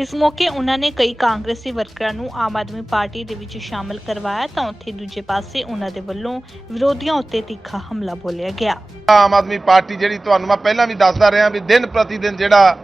ਇਸ ਮੌਕੇ ਉਹਨਾਂ ਨੇ ਕਈ ਕਾਂਗਰਸੀ ਵਰਕਰਾਂ ਨੂੰ ਆਮ ਆਦਮੀ ਪਾਰਟੀ ਦੇ ਵਿੱਚ ਸ਼ਾਮਲ ਕਰਵਾਇਆ ਤਾਂ ਉੱਥੇ ਦੂਜੇ ਪਾਸੇ ਉਹਨਾਂ ਦੇ ਵੱਲੋਂ ਵਿਰੋਧੀਆਂ ਉੱਤੇ ਤਿੱਖਾ ਹਮਲਾ ਬੋਲਿਆ ਗਿਆ। ਆਮ ਆਦਮੀ ਪਾਰਟੀ ਜਿਹੜੀ ਤੁਹਾਨੂੰ ਮੈਂ ਪਹਿਲਾਂ ਵੀ ਦੱਸਦਾ ਰਿਹਾ ਵੀ ਦਿਨ ਪ੍ਰਤੀ ਦਿਨ ਜਿਹੜਾ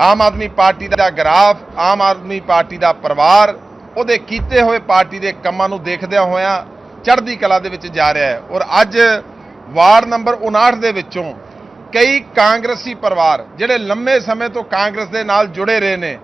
ਆਮ ਆਦਮੀ ਪਾਰਟੀ ਦਾ ਗ੍ਰਾਫ, ਆਮ ਆਦਮੀ ਪਾਰਟੀ ਦਾ ਪਰਿਵਾਰ, ਉਹਦੇ ਕੀਤੇ ਹੋਏ ਪਾਰਟੀ ਦੇ ਕੰਮਾਂ ਨੂੰ ਦੇਖਦਿਆਂ ਹੋਇਆਂ ਚੜ੍ਹਦੀ ਕਲਾ ਦੇ ਵਿੱਚ ਜਾ ਰਿਹਾ ਹੈ। ਔਰ ਅੱਜ ਵਾਰਡ ਨੰਬਰ 59 ਦੇ ਵਿੱਚੋਂ ਕਈ ਕਾਂਗਰਸੀ ਪਰਿਵਾਰ ਜਿਹੜੇ ਲੰਮੇ ਸਮੇਂ ਤੋਂ ਕਾਂਗਰਸ ਦੇ ਨਾਲ ਜੁੜੇ ਰਹੇ ਨੇ,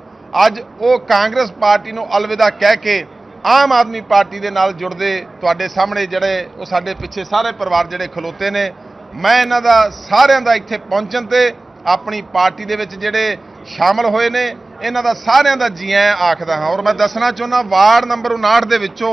ਅੱਜ ਉਹ ਕਾਂਗਰਸ ਪਾਰਟੀ ਨੂੰ ਅਲਵਿਦਾ ਕਹਿ ਕੇ ਆਮ ਆਦਮੀ ਪਾਰਟੀ ਦੇ ਨਾਲ ਜੁੜਦੇ ਤੁਹਾਡੇ ਸਾਹਮਣੇ ਜਿਹੜੇ ਉਹ ਸਾਡੇ ਪਿੱਛੇ ਸਾਰੇ ਪਰਿਵਾਰ ਜਿਹੜੇ ਖਲੋਤੇ ਨੇ, ਮੈਂ ਇਹਨਾਂ ਦਾ ਸਾਰਿਆਂ ਦਾ ਇੱਥੇ ਪਹੁੰਚਣ ਤੇ ਆਪਣੀ ਪਾਰਟੀ ਦੇ ਵਿੱਚ ਜਿਹੜੇ ਸ਼ਾਮਲ ਹੋਏ ਨੇ, ਇਹਨਾਂ ਦਾ ਸਾਰਿਆਂ ਦਾ ਜੀ ਆਇਆਂ ਆਖਦਾ ਹਾਂ। ਔਰ ਮੈਂ ਦੱਸਣਾ ਚਾਹੁੰਦਾ ਵਾਰਡ ਨੰਬਰ 59 ਦੇ ਵਿੱਚੋਂ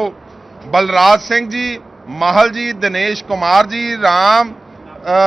ਬਲਰਾਜ ਸਿੰਘ ਜੀ, ਮਾਹਲ ਜੀ, ਦਿਨੇਸ਼ ਕੁਮਾਰ ਜੀ, ਰਾਮ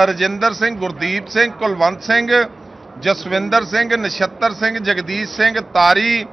ਰਜਿੰਦਰ ਸਿੰਘ, ਗੁਰਦੀਪ ਸਿੰਘ, ਕੁਲਵੰਤ ਸਿੰਘ, ਜਸਵਿੰਦਰ ਸਿੰਘ, ਨਛੱਤਰ ਸਿੰਘ, ਜਗਦੀਸ਼ ਸਿੰਘ, ਤਾਰੀ,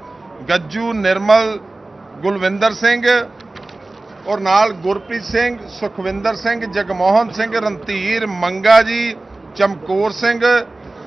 ਗੱਜੂ, ਨਿਰਮਲ, ਗੁਲਵਿੰਦਰ ਸਿੰਘ ਔਰ ਨਾਲ ਗੁਰਪ੍ਰੀਤ ਸਿੰਘ, ਸੁਖਵਿੰਦਰ ਸਿੰਘ, ਜਗਮੋਹਨ ਸਿੰਘ, ਰਣਧੀਰ, ਮੰਗਾ ਜੀ, ਚਮਕੌਰ ਸਿੰਘ,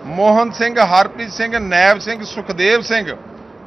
ਮੋਹਨ ਸਿੰਘ, ਹਰਪ੍ਰੀਤ ਸਿੰਘ, ਨੈਬ ਸਿੰਘ, ਸੁਖਦੇਵ ਸਿੰਘ,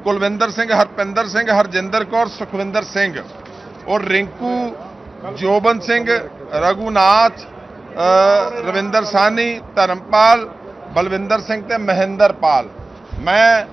ਕੁਲਵਿੰਦਰ ਸਿੰਘ, ਹਰਪਿੰਦਰ ਸਿੰਘ, ਹਰਜਿੰਦਰ ਕੌਰ, ਸੁਖਵਿੰਦਰ ਸਿੰਘ। ਔਰ ਰਿੰਕੂ, ਜੋਬਨ ਸਿੰਘ, ਰਘੂਨਾਥ ਰਵਿੰਦਰ ਸਾਨੀ ਧਰਮਪਾਲ, ਬਲਵਿੰਦਰ ਸਿੰਘ ਤੇ ਮਹਿੰਦਰਪਾਲ ਮੈਂ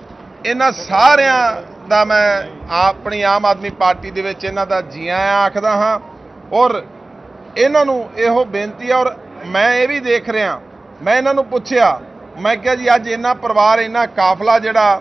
ਇਹਨਾਂ ਸਾਰਿਆਂ ਦਾ ਮੈਂ ਆਪਣੀ ਆਮ ਆਦਮੀ ਪਾਰਟੀ ਦੇ ਵਿੱਚ ਇਹਨਾਂ ਦਾ ਜੀ ਆਇਆਂ ਆਖਦਾ ਹਾਂ। ਔਰ ਇਹਨਾਂ ਨੂੰ ਇਹੋ ਬੇਨਤੀ ਹੈ ਔਰ ਮੈਂ ਇਹ ਵੀ ਦੇਖ ਰਿਹਾ, ਮੈਂ ਇਹਨਾਂ ਨੂੰ ਪੁੱਛਿਆ, ਮੈਂ ਕਿਹਾ ਜੀ ਅੱਜ ਇਹਨਾਂ ਪਰਿਵਾਰ ਇੰਨਾ ਕਾਫਲਾ ਜਿਹੜਾ,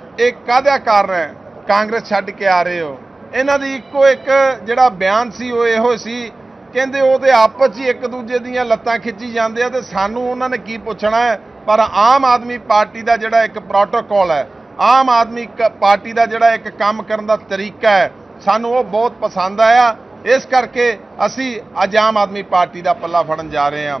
ਇਹ ਕਾਹਦਾ ਕਾਰਨ ਹੈ? ਕਾਂਗਰਸ ਛੱਡ ਕੇ ਆ ਰਹੇ ਹੋ। ਇਹਨਾਂ ਦੀ ਇੱਕੋ ਇੱਕ ਜਿਹੜਾ ਬਿਆਨ ਸੀ, ਉਹ ਇਹੋ ਸੀ, ਕਹਿੰਦੇ ਉਹ ਤੇ ਆਪਸ 'ਚ ਹੀ ਇੱਕ ਦੂਜੇ ਦੀਆਂ ਲੱਤਾਂ ਖਿੱਚੀ ਜਾਂਦੇ ਆ ਤੇ ਸਾਨੂੰ ਉਹਨਾਂ ਨੇ ਕੀ ਪੁੱਛਣਾ ਹੈ? ਪਰ ਆਮ ਆਦਮੀ ਪਾਰਟੀ ਦਾ ਜਿਹੜਾ ਇੱਕ ਪ੍ਰੋਟੋਕਾਲ ਹੈ, ਆਮ ਆਦਮੀ ਕ- ਪਾਰਟੀ ਦਾ ਜਿਹੜਾ ਇੱਕ ਕੰਮ ਕਰਨ ਦਾ ਤਰੀਕਾ ਹੈ, ਸਾਨੂੰ ਉਹ ਬਹੁਤ ਪਸੰਦ ਆਇਆ। ਇਸ ਕਰਕੇ ਅਸੀਂ ਅੱਜ ਆਮ ਆਦਮੀ ਪਾਰਟੀ ਦਾ ਪੱਲਾ ਫੜਨ ਜਾ ਰਹੇ ਹਾਂ।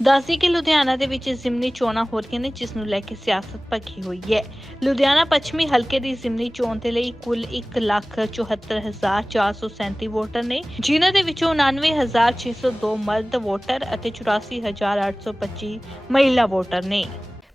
ਦੱਸਦੀ ਕਿ ਲੁਧਿਆਣਾ ਦੇ ਵਿੱਚ ਜ਼ਿਮਨੀ ਚੋਣਾਂ ਹੋ ਰਹੀਆਂ ਨੇ, ਜਿਸ ਨੂੰ ਲੈ ਕੇ ਸਿਆਸਤ ਭਖੀ ਹੋਈ ਹੈ। ਲੁਧਿਆਣਾ ਪੱਛਮੀ ਹਲਕੇ ਦੀ ਜ਼ਿਮਨੀ ਚੋਣ ਦੇ ਲਈ ਕੁੱਲ 174437 ਵੋਟਰ ਨੇ, ਜਿਨ੍ਹਾਂ ਦੇ ਵਿੱਚੋਂ 99602 ਮਰਦ ਵੋਟਰ ਅਤੇ 84825 ਮਹਿਲਾ ਵੋਟਰ ਨੇ।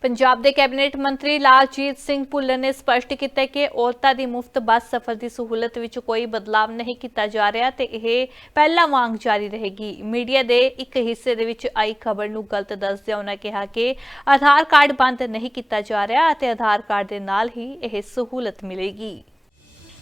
ਪੰਜਾਬ ਦੇ ਕੈਬਨਿਟ ਮੰਤਰੀ ਲਾਲਜੀਤ ਸਿੰਘ ਭੁੱਲਰ ਨੇ ਸਪਸ਼ਟ ਕੀਤਾ ਕਿ ਔਰਤਾਂ ਦੀ ਮੁਫਤ ਬੱਸ ਸਫ਼ਰ ਦੀ ਸਹੂਲਤ ਵਿੱਚ ਕੋਈ ਬਦਲਾਅ ਨਹੀਂ ਕੀਤਾ ਜਾ ਰਿਹਾ ਤੇ ਇਹ ਪਹਿਲਾਂ ਵਾਂਗ ਜਾਰੀ ਰਹੇਗੀ। ਮੀਡੀਆ ਦੇ ਇੱਕ ਹਿੱਸੇ ਦੇ ਵਿੱਚ ਆਈ ਖਬਰ ਨੂੰ ਗਲਤ ਦੱਸਦਿਆਂ ਉਹਨਾਂ ਕਿਹਾ ਕਿ ਆਧਾਰ ਕਾਰਡ ਬੰਦ ਨਹੀਂ ਕੀਤਾ ਜਾ ਰਿਹਾ ਅਤੇ ਆਧਾਰ ਕਾਰਡ ਦੇ ਨਾਲ ਹੀ ਇਹ ਸਹੂਲਤ ਮਿਲੇਗੀ।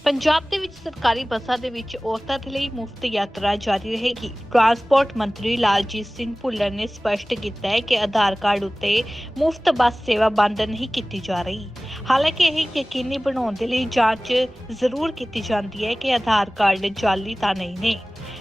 ਪੰਜਾਬ ਦੇ ਵਿੱਚ ਸਰਕਾਰੀ ਬੱਸਾਂ ਦੇ ਵਿੱਚ ਔਰਤਾਂ ਦੇ ਲਈ ਮੁਫਤ ਯਾਤਰਾ ਜਾਰੀ ਰਹੇਗੀ। ਟਰਾਂਸਪੋਰਟ ਮੰਤਰੀ ਲਾਲਜੀਤ ਸਿੰਘ ਭੁੱਲਰ ਨੇ ਸਪਸ਼ਟ ਕੀਤਾ ਹੈ ਕਿ ਆਧਾਰ ਕਾਰਡ ਉੱਤੇ ਮੁਫਤ ਬੱਸ ਸੇਵਾ ਬੰਦ ਨਹੀਂ ਕੀਤੀ ਜਾ ਰਹੀ। ਹਾਲਾਂਕਿ ਇਹ ਯਕੀਨੀ ਬਣਾਉਣ ਦੇ ਲਈ ਜਾਂਚ ਜ਼ਰੂਰ ਕੀਤੀ ਜਾਂਦੀ ਹੈ ਕਿ ਆਧਾਰ ਕਾਰਡ ਜਾਲੀ ਤਾਂ ਨਹੀਂ ਨੇ।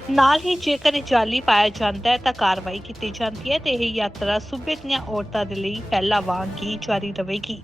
ਨਾਲ ਹੀ ਜੇਕਰ ਜਾਲੀ ਪਾਇਆ ਜਾਂਦਾ ਹੈ, ਤਾਂ ਕਾਰਵਾਈ ਕੀਤੀ ਜਾਂਦੀ ਹੈ ਤੇ ਇਹ ਯਾਤਰਾ ਸੂਬੇ ਦੀਆਂ ਔਰਤਾਂ ਦੇ ਲਈ ਪਹਿਲਾਂ ਵਾਂਗ ਹੀ ਜਾਰੀ ਰਹੇਗੀ।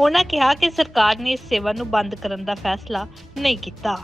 ਉਹਨਾਂ ਕਿਹਾ ਕਿ ਸਰਕਾਰ ਨੇ ਇਸ ਸੇਵਾ ਨੂੰ ਬੰਦ ਕਰਨ ਦਾ ਫੈਸਲਾ ਨਹੀਂ ਕੀਤਾ।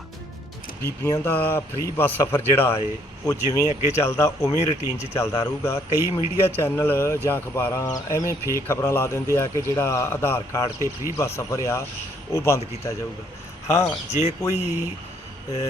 ਬੀਬੀਆਂ ਦਾ ਫ੍ਰੀ ਬੱਸ ਸਫ਼ਰ ਜਿਹੜਾ ਏ ਉਹ ਜਿਵੇਂ ਅੱਗੇ ਚੱਲਦਾ, ਉਵੇਂ ਰੁਟੀਨ 'ਚ ਚੱਲਦਾ ਰਹੂਗਾ। ਕਈ ਮੀਡੀਆ ਚੈਨਲ ਜਾਂ ਅਖਬਾਰਾਂ ਐਵੇਂ ਫੇਕ ਖਬਰਾਂ ਲਾ ਦਿੰਦੇ ਆ ਕਿ ਜਿਹੜਾ ਆਧਾਰ ਕਾਰਡ ਤੇ ਫ੍ਰੀ ਬੱਸ ਸਫ਼ਰ ਆ, ਉਹ ਬੰਦ ਕੀਤਾ ਜਾਊਗਾ। ਹਾਂ, ਜੇ ਕੋਈ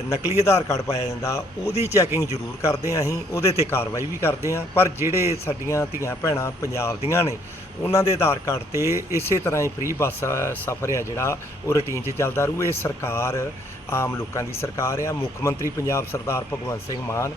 ਨਕਲੀ ਆਧਾਰ ਕਾਰਡ ਪਾਇਆ ਜਾਂਦਾ, ਉਹਦੀ ਚੈਕਿੰਗ ਜ਼ਰੂਰ ਕਰਦੇ ਆ ਅਸੀਂ, ਉਹਦੇ ਤੇ ਕਾਰਵਾਈ ਵੀ ਕਰਦੇ ਆ, ਪਰ ਜਿਹੜੇ ਸਾਡੀਆਂ ਧੀਆਂ ਭੈਣਾਂ ਪੰਜਾਬ ਦੀਆਂ ਨੇ, ਉਹਨਾਂ ਦੇ ਆਧਾਰ ਕਾਰਡ ਤੇ ਇਸੇ ਤਰ੍ਹਾਂ ਹੀ ਫ੍ਰੀ ਬੱਸ ਸਫ਼ਰ ਆ ਜਿਹੜਾ, ਉਹ ਰੁਟੀਨ 'ਚ ਚੱਲਦਾ ਰਹੂ। ਇਹ ਸਰਕਾਰ, ਆਮ ਲੋਕਾਂ ਦੀ ਸਰਕਾਰ ਆ, ਮੁੱਖ ਮੰਤਰੀ ਪੰਜਾਬ ਸਰਦਾਰ ਭਗਵੰਤ ਸਿੰਘ ਮਾਨ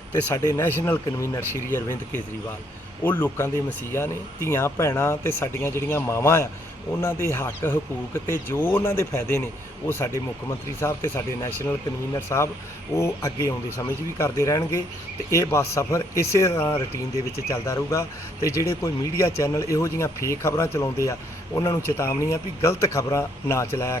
ਤੇ ਸਾਡੇ ਨੈਸ਼ਨਲ ਕਨਵੀਨਰ ਸ਼੍ਰੀ ਅਰਵਿੰਦ ਕੇਜਰੀਵਾਲ। ਉਹ ਲੋਕਾਂ ਦੇ ਮਸੀਹਾ ਨੇ, ਧੀਆਂ, ਭੈਣਾਂ ਤੇ ਸਾਡੀਆਂ ਜਿਹੜੀਆਂ ਮਾਵਾਂ ਆ ਉਹਨਾਂ ਦੇ ਹੱਕ, ਹਕੂਕ ਤੇ ਜੋ ਉਹਨਾਂ ਦੇ ਫਾਇਦੇ ਨੇ, ਉਹ ਸਾਡੇ ਮੁੱਖ ਮੰਤਰੀ ਸਾਹਿਬ ਤੇ ਸਾਡੇ ਨੈਸ਼ਨਲ ਕਨਵੀਨਰ ਸਾਹਿਬ, ਉਹ ਅੱਗੇ ਆਉਂਦੇ ਸਮੇਂ 'ਚ ਵੀ ਕਰਦੇ ਰਹਿਣਗੇ ਤੇ ਇਹ ਬੱਸ ਸਫ਼ਰ ਇਸੇ ਤਰ੍ਹਾਂ ਰੁਟੀਨ ਦੇ ਵਿੱਚ ਚੱਲਦਾ ਰਹੂਗਾ ਤੇ ਜਿਹੜੇ ਕੋਈ ਮੀਡੀਆ ਚੈਨਲ ਇਹੋ ਜਿਹੀਆਂ ਫੇਕ ਖਬਰਾਂ ਚਲਾਉਂਦੇ ਆ, ਉਹਨਾਂ ਨੂੰ ਚੇਤਾਵਨੀ ਆ ਵੀ ਗਲਤ ਖਬਰਾਂ ਨਾ ਚਲਾਇਆ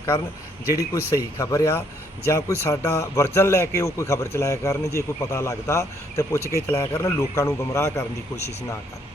ਕਰਨ, ਜਿਹੜੀ ਕੋਈ ਸਹੀ ਖਬਰ ਆ ਜਾਂ ਕੋਈ ਸਾਡਾ ਵਰਜਨ ਲੈ ਕੇ ਉਹ ਕੋਈ ਖਬਰ ਚਲਾਇਆ ਕਰਨ, ਜੇ ਕੋਈ ਪਤਾ ਲੱਗਦਾ ਤੇ ਪੁੱਛ ਕੇ ਚਲਾਇਆ ਕਰਨ, ਲੋਕਾਂ ਨੂੰ ਗੁੰਮਰਾਹ ਕਰਨ ਦੀ ਕੋਸ਼ਿਸ਼ ਨਾ ਕਰਨ।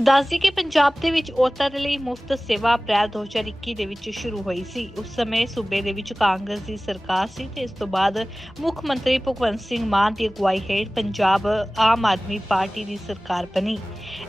ਦੱਸਦੀ ਕਿ ਪੰਜਾਬ ਦੇ ਵਿੱਚ ਔਰਤਾਂ ਦੇ ਲਈ ਮੁਫਤ ਸੇਵਾ ਅਪ੍ਰੈਲ 2021 ਦੇ ਵਿੱਚ ਸ਼ੁਰੂ ਹੋਈ ਸੀ। ਉਸ ਸਮੇਂ ਸੂਬੇ ਦੇ ਵਿੱਚ ਕਾਂਗਰਸ ਦੀ ਸਰਕਾਰ ਸੀ ਤੇ ਇਸ ਤੋਂ ਬਾਅਦ ਮੁੱਖ ਮੰਤਰੀ ਭਗਵੰਤ ਸਿੰਘ ਮਾਨ ਦੀ ਅਗਵਾਈ ਹੇਠ ਪੰਜਾਬ ਆਮ ਆਦਮੀ ਪਾਰਟੀ ਦੀ ਸਰਕਾਰ ਬਣੀ।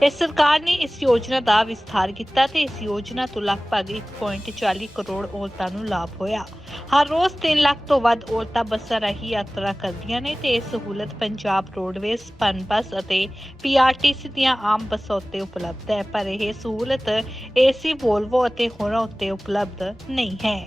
ਇਸ ਸਰਕਾਰ ਨੇ ਇਸ ਯੋਜਨਾ ਦਾ ਵਿਸਥਾਰ ਕੀਤਾ ਤੇ ਇਸ ਯੋਜਨਾ ਤੋਂ ਲਗਭਗ 1.40 ਕਰੋੜ ਔਰਤਾਂ ਨੂੰ ਲਾਭ ਹੋਇਆ। ਹਰ ਰੋਜ਼ 3 ਲੱਖ ਤੋਂ ਵੱਧ ਔਰਤਾਂ ਬੱਸਾਂ ਰਾਹੀਂ ਯਾਤਰਾ ਕਰਦੀਆਂ ਨੇ ਤੇ ਇਹ ਸਹੂਲਤ ਪੰਜਾਬ ਰੋਡਵੇਜ਼ ਪਨ ਬੱਸ ਅਤੇ ਪੀਆਰਟੀਸੀ ਦੀਆਂ ਆਮ ਬੱਸਾਂ ਉੱਤੇ ਉਪਲਬਧ ਹੈ, ਪਰ ਇਹ ਸਹੂਲਤ ਏਸੀ ਵੋਲਵੋ ਅਤੇ ਹੋਰਾਂ ਉੱਤੇ ਉਪਲਬਧ ਨਹੀਂ ਹੈ।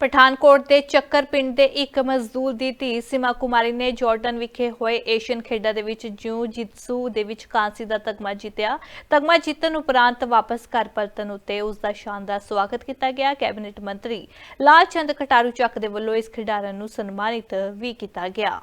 ਪਠਾਨਕੋਟ ਦੇ ਚੱਕਰ ਪਿੰਡ ਦੇ ਇੱਕ ਮਜ਼ਦੂਰ ਦੀ ਧੀ ਸੀਮਾ ਕੁਮਾਰੀ ਨੇ ਜਾਰਡਨ ਵਿਖੇ ਹੋਏ ਏਸ਼ੀਅਨ ਖੇਡਾਂ ਦੇ ਵਿੱਚ ਜਿਉ ਜਿਤਸੂ ਦੇ ਵਿੱਚ ਕਾਂਸੀ ਦਾ ਤਗਮਾ ਜਿੱਤਿਆ। ਤਗਮਾ ਜਿੱਤਣ ਉਪਰੰਤ ਵਾਪਸ ਘਰ ਪਰਤਣ ਉੱਤੇ ਉਸ ਦਾ ਸ਼ਾਨਦਾਰ ਸਵਾਗਤ ਕੀਤਾ ਗਿਆ। ਕੈਬਨਿਟ ਮੰਤਰੀ ਲਾਲ ਚੰਦ ਕਟਾਰੂ ਚੱਕ ਦੇ ਵੱਲੋਂ ਇਸ ਖਿਡਾਰਨ ਨੂੰ ਸਨਮਾਨਿਤ ਵੀ ਕੀਤਾ ਗਿਆ।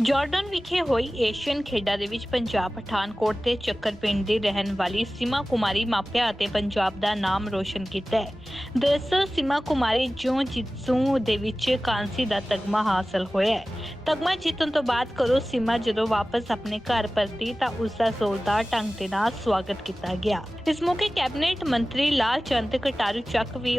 ਜਾਰਡਨ ਵਿਖੇ ਹੋਈ ਏਸ਼ੀਅਨ ਖੇਡਾਂ ਦੇ ਵਿੱਚ ਪੰਜਾਬ, ਪਠਾਨਕੋਟ ਦੇ ਚੱਕਰ ਪਿੰਡ ਦੀ ਰਹਿਣ ਵਾਲੀ ਸੀਮਾ ਕੁਮਾਰੀ ਮਾਪਿਆਂ ਅਤੇ ਪੰਜਾਬ ਦਾ ਨਾਮ ਰੋਸ਼ਨ ਕੀਤਾ ਹੈ। ਦਰਅਸਲ, ਸੀਮਾ ਕੁਮਾਰੀ ਜੋ ਜਿਤਸੂ ਦੇ ਵਿੱਚ ਕਾਂਸੀ ਦਾ ਤਗਮਾ ਹਾਸਲ ਹੋਇਆ ਹੈ। ਤਗਮਾ ਜਿੱਤਣ ਤੋਂ ਬਾਅਦ ਕਰੋ ਸੀਮਾ ਜਦੋਂ ਵਾਪਸ ਆਪਣੇ ਘਰ ਪਰਤੀ ਤਾਂ ਉਸ ਦਾ ਜ਼ੋਰਦਾਰ ਢੰਗ ਦੇ ਨਾਲ ਸਵਾਗਤ ਕੀਤਾ ਗਿਆ। ਇਸ ਮੌਕੇ ਕੈਬਨਿਟ ਮੰਤਰੀ ਲਾਲ ਚੰਦ ਕਟਾਰੂ ਚੱਕ ਵੀ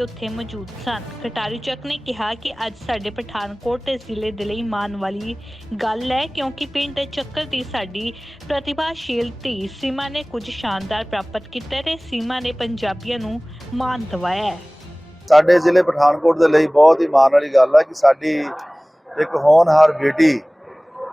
ਉੱਥੇ ਮੌਜੂਦ ਸਨ। ਕਟਾਰੂ ਚੱਕ ਨੇ ਕਿਹਾ ਕਿ ਅੱਜ ਸਾਡੇ ਪਠਾਨਕੋਟ ਤੇ ਜ਼ਿਲ੍ਹੇ ਦੇ ਲਈ ਮਾਣ ਵਾਲੀ ਗੱਲ ਹੈ ਕਿਉਂਕਿ ਪਿੰਡ ਚੱਕਰ ਦੀ ਸਾਡੀ ਪ੍ਰਤਿਭਾਸ਼ੀਲ ਧੀ ਸੀਮਾ ਨੇ ਕੁਝ ਸ਼ਾਨਦਾਰ ਪ੍ਰਾਪਤ ਕੀਤਾ ਹੈ ਤੇ ਸੀਮਾ ਨੇ ਪੰਜਾਬੀਆਂ ਨੂੰ ਮਾਣ ਦਿਵਾਇਆ ਹੈ। ਸਾਡੇ ਜ਼ਿਲ੍ਹੇ ਪਠਾਨਕੋਟ ਦੇ ਲਈ ਬਹੁਤ ਹੀ ਮਾਣ ਵਾਲੀ ਗੱਲ ਹੈ ਕਿ ਸਾਡੀ ਇੱਕ ਹੋਣਹਾਰ ਬੇਟੀ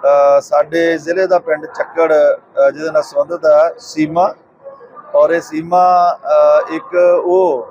ਅ, ਸਾਡੇ ਜ਼ਿਲ੍ਹੇ ਦਾ ਪਿੰਡ ਚੱਕੜ ਅ, ਜਿਹਦੇ ਨਾਲ ਸੰਬੰਧਿਤ ਹੈ ਸੀਮਾ। ਔਰ ਇਹ ਸੀਮਾ ਅ, ਇੱਕ ਉਹ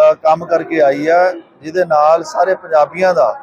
ਅ, ਕੰਮ ਕਰਕੇ ਆਈ ਹੈ ਜਿਹਦੇ ਨਾਲ ਸਾਰੇ ਪੰਜਾਬੀਆਂ ਦਾ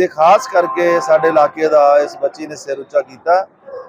ਤੇ ਖਾਸ ਕਰਕੇ ਸਾਡੇ ਇਲਾਕੇ ਦਾ ਇਸ ਬੱਚੀ ਨੇ ਸਿਰ ਉੱਚਾ ਕੀਤਾ।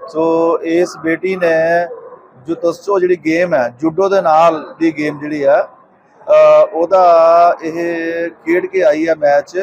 ਸੋ ਇਸ ਬੇਟੀ ਨੇ ਜੋ ਜੁਤਸੋ ਜਿਹੜੀ ਗੇਮ ਹੈ ਜੂਡੋ ਦੇ ਨਾਲ ਦੀ ਗੇਮ ਜਿਹੜੀ ਹੈ ਉਹਦਾ ਇਹ ਖੇਡ ਕੇ ਆਈ ਹੈ ਮੈਚ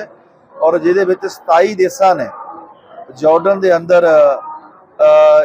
ਔਰ ਜਿਹਦੇ ਵਿੱਚ 27 ਦੇਸ਼ਾਂ ਨੇ ਜਾਰਡਨ ਦੇ ਅੰਦਰ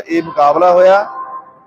ਇਹ ਮੁਕਾਬਲਾ ਹੋਇਆ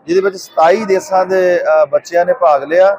ਜਿਹਦੇ ਵਿੱਚ 27 ਦੇਸ਼ਾਂ ਦੇ ਬੱਚਿਆਂ ਨੇ ਭਾਗ ਲਿਆ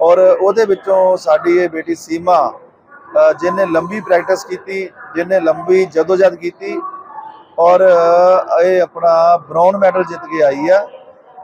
ਔਰ ਉਹਦੇ ਵਿੱਚੋਂ ਸਾਡੀ ਇਹ ਬੇਟੀ ਸੀਮਾ ਅ, ਜਿਹਨੇ ਲੰਬੀ ਪ੍ਰੈਕਟਿਸ ਕੀਤੀ ਜਿਹਨੇ ਲੰਬੀ ਜਦੋਜਦ ਕੀਤੀ ਔਰ ਇਹ ਆਪਣਾ ਬ੍ਰਾਊਨ ਮੈਡਲ ਜਿੱਤ ਕੇ ਆਈ ਆ।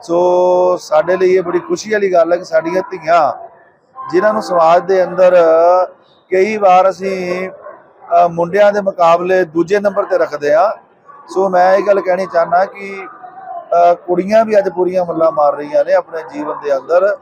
ਸੋ, ਸਾਡੇ ਲਈ ਇਹ ਬੜੀ ਖੁਸ਼ੀ ਵਾਲੀ ਗੱਲ ਹੈ ਕਿ ਸਾਡੀਆਂ ਧੀਆਂ, ਜਿਨ੍ਹਾਂ ਨੂੰ ਸਮਾਜ ਦੇ ਅੰਦਰ, ਕਈ ਵਾਰ ਅਸੀਂ ਮੁੰਡਿਆਂ ਦੇ ਮੁਕਾਬਲੇ ਦੂਜੇ ਨੰਬਰ ਤੇ ਰੱਖਦੇ ਆ ਸੋ, ਮੈਂ ਇਹ ਗੱਲ ਕਹਿਣੀ ਚਾਹਨਾ ਕਿ ਕੁੜੀਆਂ ਵੀ ਅੱਜ ਪੂਰੀਆਂ ਮੱਲਾਂ ਮਾਰ ਰਹੀਆਂ ਨੇ ਆਪਣੇ ਜੀਵਨ ਦੇ ਅੰਦਰ।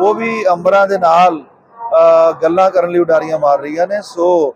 ਉਹ ਵੀ ਅੰਬਰਾਂ ਦੇ ਨਾਲ ਗੱਲਾਂ ਕਰਨ ਲਈ ਉਡਾਰੀਆਂ ਮਾਰ ਰਹੀਆਂ ਨੇ। ਸੋ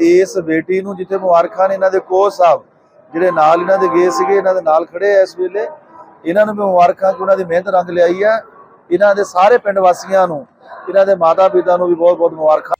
ਇਸ ਬੇਟੀ ਨੂੰ ਜਿੱਥੇ ਮੁਬਾਰਕਾਂ ਨੇ ਇਹਨਾਂ ਦੇ ਕੋਚ ਸਾਹਿਬ ਜਿਹੜੇ ਨਾਲ ਇਹਨਾਂ ਦੇ ਗਏ ਸੀਗੇ, ਇਹਨਾਂ ਦੇ ਨਾਲ ਖੜੇ ਆ ਇਸ ਵੇਲੇ। ਇਹਨਾਂ ਨੂੰ ਮੁਬਾਰਕਾਂ ਕਿ ਉਹਨਾਂ ਦੀ ਮਿਹਨਤ ਰੰਗ ਲਿਆਈ ਹੈ ਇਹਨਾਂ ਦੇ ਸਾਰੇ ਪਿੰਡ ਵਾਸੀਆਂ ਨੂੰ, ਇਹਨਾਂ ਦੇ ਮਾਤਾ ਪਿਤਾ ਨੂੰ ਵੀ ਬਹੁਤ ਬਹੁਤ ਮੁਬਾਰਕਾਂ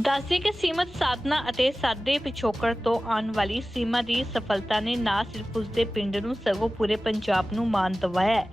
ਦੱਸਦੇ ਕਿ ਸੀਮਤ ਸਾਧਨਾ ਅਤੇ ਸਾਦੇ ਪਿਛੋਕੜ ਤੋਂ ਆਉਣ ਵਾਲੀ ਸੀਮਾ ਦੀ ਸਫਲਤਾ ਨੇ ਨਾ ਸਿਰਫ ਉਸਦੇ ਪਿੰਡ ਨੂੰ, ਸਗੋਂ ਪੂਰੇ ਪੰਜਾਬ ਨੂੰ ਮਾਣ ਦਵਾਇਆ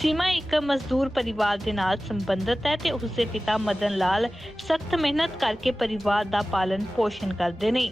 ਸੀਮਾ ਇੱਕ ਮਜ਼ਦੂਰ ਪਰਿਵਾਰ ਦੇ ਨਾਲ ਸੰਬੰਧਿਤ ਹੈ ਤੇ ਉਸਦੇ ਪਿਤਾ ਮਦਨ ਲਾਲ ਸਖਤ ਮਿਹਨਤ ਕਰਕੇ ਪਰਿਵਾਰ ਦਾ ਪਾਲਣ ਪੋਸ਼ਣ ਕਰਦੇ ਨੇ।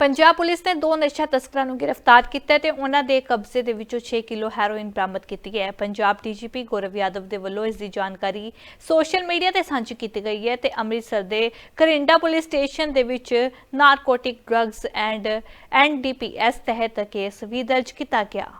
ਪੰਜਾਬ ਪੁਲਿਸ ਨੇ ਦੋ ਨਸ਼ਾ ਤਸਕਰਾਂ ਨੂੰ ਗ੍ਰਿਫਤਾਰ ਕੀਤਾ ਹੈ ਤੇ ਉਹਨਾਂ ਦੇ ਕਬਜ਼ੇ ਦੇ ਵਿੱਚੋਂ 6 ਕਿਲੋ ਹੈਰੋਇਨ ਬਰਾਮਦ ਕੀਤੀ ਹੈ। ਪੰਜਾਬ ਡੀਜੀਪੀ ਗੌਰਵ ਯਾਦਵ ਦੇ ਵੱਲੋਂ ਇਸ ਦੀ ਜਾਣਕਾਰੀ ਸੋਸ਼ਲ ਮੀਡੀਆ ਤੇ ਸਾਂਝੀ ਕੀਤੀ ਗਈ ਹੈ ਤੇ ਅੰਮ੍ਰਿਤਸਰ ਦੇ ਕਰਿੰਡਾ ਪੁਲਿਸ ਸਟੇਸ਼ਨ ਦੇ ਵਿੱਚ narcotic drugs and N D P S ਤਹਿਤ ਕੇਸ ਵੀ ਦਰਜ ਕੀਤਾ ਗਿਆ।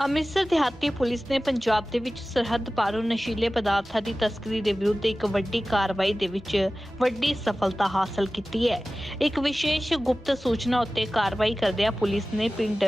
ਅੰਮ੍ਰਿਤਸਰ ਦਿਹਾਤੀ ਪੁਲਿਸ ਨੇ ਪੰਜਾਬ ਦੇ ਵਿੱਚ ਸਰਹੱਦ ਪਾਰੋਂ ਨਸ਼ੀਲੇ ਪਦਾਰਥਾਂ ਦੀ ਤਸਕਰੀ ਦੇ ਵਿਰੁੱਧ ਇੱਕ ਵੱਡੀ ਕਾਰਵਾਈ ਦੇ ਵਿੱਚ ਵੱਡੀ ਸਫਲਤਾ ਹਾਸਲ ਕੀਤੀ ਹੈ। ਇੱਕ ਵਿਸ਼ੇਸ਼ ਗੁਪਤ ਸੂਚਨਾ ਉੱਤੇ ਕਾਰਵਾਈ ਕਰਦਿਆਂ ਪੁਲਿਸ ਨੇ ਪਿੰਡ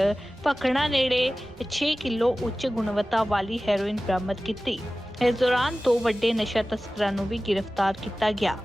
ਭਕਣਾ ਨੇੜੇ 6 ਕਿਲੋ ਉੱਚ ਗੁਣਵੱਤਾ ਵਾਲੀ ਹੈਰੋਇਨ ਬਰਾਮਦ ਕੀਤੀ। ਇਸ ਦੌਰਾਨ ਦੋ ਵੱਡੇ ਨਸ਼ਾ ਤਸਕਰਾਂ ਨੂੰ ਵੀ ਗ੍ਰਿਫਤਾਰ ਕੀਤਾ ਗਿਆ।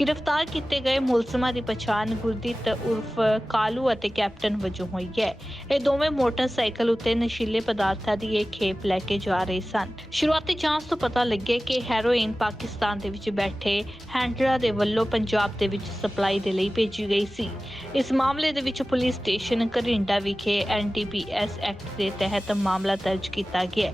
ਗ੍ਰਿਫਤਾਰ ਕੀਤੇ ਗਏ ਮੁਲਜ਼ਮਾਂ ਦੀ ਪਛਾਣ ਗੁਰਦੀਪ ਉਰਫ ਕਾਲੂ ਅਤੇ ਕੈਪਟਨ ਵਜੋਂ ਹੋਈ ਹੈ। ਇਹ ਦੋਵੇਂ ਮੋਟਰਸਾਈਕਲ ਉੱਤੇ ਨਸ਼ੀਲੇ ਪਦਾਰਥਾਂ ਦੀ ਇਹ ਖੇਪ ਲੈ ਕੇ ਜਾ ਰਹੇ ਸਨ। ਸ਼ੁਰੂਆਤੀ ਜਾਂਚ ਤੋਂ ਪਤਾ ਲੱਗਿਆ ਕਿ ਹੈਰੋਇਨ ਪਾਕਿਸਤਾਨ ਦੇ ਵਿੱਚ ਬੈਠੇ ਹੈਂਡਲਰਾਂ ਦੇ ਵੱਲੋਂ ਪੰਜਾਬ ਦੇ ਵਿੱਚ ਸਪਲਾਈ ਦੇ ਲਈ ਭੇਜੀ ਗਈ ਸੀ। ਇਸ ਮਾਮਲੇ ਦੇ ਵਿੱਚ ਪੁਲਿਸ ਸਟੇਸ਼ਨ ਕਰਿੰਡਾ ਵਿਖੇ ਐਨਟੀਪੀਐਸ ਐਕਟ ਦੇ ਤਹਿਤ ਮਾਮਲਾ ਦਰਜ ਕੀਤਾ ਗਿਆ।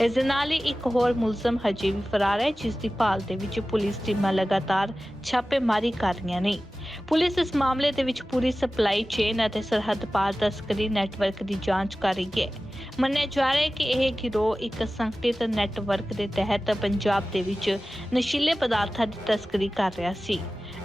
ਇਸ ਦੇ ਨਾਲ ਹੀ ਇੱਕ ਹੋਰ ਮੁਲਜ਼ਮ ਹਜੇ ਵੀ ਫਰਾਰ ਹੈ, ਜਿਸ ਦੀ ਭਾਲ ਦੇ ਵਿੱਚ ਪੁਲਿਸ ਟੀਮਾਂ ਲਗਾਤਾਰ ਛਾਪੇਮਾਰੀ ਕਰ ਰਹੀਆਂ ਨੇ। ਪੁਲਿਸ ਇਸ ਮਾਮਲੇ ਦੇ ਵਿੱਚ ਪੂਰੀ ਸਪਲਾਈ ਚੇਨ ਅਤੇ ਸਰਹੱਦ ਪਾਰ ਤਸਕਰੀ ਨੈਟਵਰਕ ਦੀ ਜਾਂਚ ਕਰ ਰਹੀ ਹੈ। ਮੰਨਿਆ ਜਾ ਰਿਹਾ ਹੈ ਕਿ ਇਹ ਗਿਰੋਹ ਇੱਕ ਸੰਗਠਿਤ ਨੈਟਵਰਕ ਦੇ ਤਹਿਤ ਪੰਜਾਬ ਦੇ ਵਿੱਚ ਨਸ਼ੀਲੇ ਪਦਾਰਥਾਂ ਦੀ ਤਸਕਰੀ ਕਰ ਰਿਹਾ ਸੀ।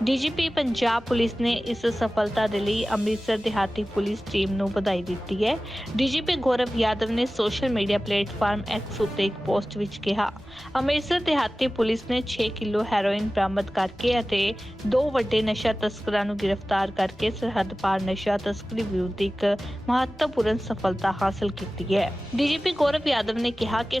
ਡੀਜੀਪੀ ਪੰਜਾਬ ਪੁਲਿਸ ਨੇ ਇਸ ਸਫਲਤਾ ਦੇ ਲਈ ਅੰਮ੍ਰਿਤਸਰ ਦਿਹਾਤੀ ਪੁਲਿਸ ਟੀਮ ਨੂੰ ਵਧਾਈ ਦਿੱਤੀ ਹੈ। ਡੀਜੀਪੀ ਗੌਰਵ ਯਾਦਵ ਨੇ ਸੋਸ਼ਲ ਮੀਡੀਆ ਪਲੇਟਫਾਰਮ ਐਕਸ ਉੱਤੇ ਇੱਕ ਪੋਸਟ ਵਿੱਚ ਕਿਹਾ, ਅੰਮ੍ਰਿਤਸਰ ਦਿਹਾਤੀ ਪੁਲਿਸ ਨੇ 6 ਕਿਲੋ ਹੈਰੋਇਨ ਬਰਾਮਦ ਕਰਕੇ ਅਤੇ ਦੋ ਵੱਡੇ ਨਸ਼ਾ ਤਸਕਰਾਂ ਨੂੰ ਗ੍ਰਿਫਤਾਰ ਕਰਕੇ ਸਰਹੱਦ ਪਾਰ ਨਸ਼ਾ ਤਸਕਰੀ ਵਿਰੁੱਧ ਇੱਕ ਮਹੱਤਵਪੂਰਨ ਸਫਲਤਾ ਹਾਸਲ ਕੀਤੀ ਹੈ। ਡੀਜੀਪੀ ਗੌਰਵ ਯਾਦਵ ਨੇ ਕਿਹਾ ਕਿ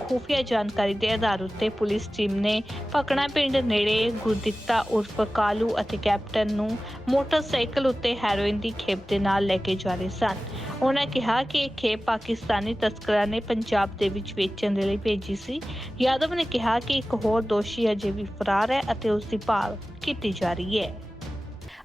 ਖੁਫੀਆ ਜਾਣਕਾਰੀ ਦੇ ਆਧਾਰ ਉੱਤੇ ਪੁਲਿਸ ਟੀਮ ਨੇ ਪਕਣਾ ਪਿੰਡ ਨੇੜੇ ਗੁਰਦਿੱਤਾ ਉਰਫ ਕਾਲੂ ਅਤੇ ਕੈਪਟਨ ਨੂੰ ਮੋਟਰਸਾਈਕਲ ਉੱਤੇ ਹੈਰੋਇਨ ਦੀ ਖੇਪ ਦੇ ਨਾਲ ਲੈ ਕੇ ਜਾ ਰਹੇ ਸਨ। ਉਹਨਾਂ ਕਿਹਾ ਕਿ ਇਹ ਖੇਪ ਪਾਕਿਸਤਾਨੀ ਤਸਕਰਾਂ ਨੇ ਪੰਜਾਬ ਦੇ ਵਿੱਚ ਵੇਚਣ ਦੇ ਲਈ ਭੇਜੀ ਸੀ। ਯਾਦਵ ਨੇ ਕਿਹਾ ਕਿ ਇੱਕ ਹੋਰ ਦੋਸ਼ੀ ਅਜੇ ਵੀ ਫਰਾਰ ਹੈ ਅਤੇ ਉਸ ਦੀ ਭਾਲ ਕੀਤੀ ਜਾ ਰਹੀ ਹੈ।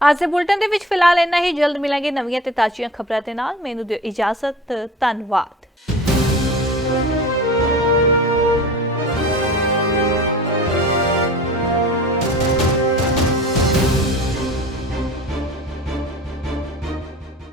ਅੱਜ ਦੇ ਬੁਲਟਨ ਦੇ ਵਿੱਚ ਫਿਲਹਾਲ ਇੰਨਾ ਹੀ। ਜਲਦ ਮਿਲਾਂਗੇ ਨਵੀਆਂ ਤੇ ਤਾਜ਼ੀਆਂ ਖਬਰਾਂ ਦੇ ਨਾਲ। ਮੈਨੂੰ ਦਿਓ ਇਜਾਜ਼ਤ। ਧੰਨਵਾਦ।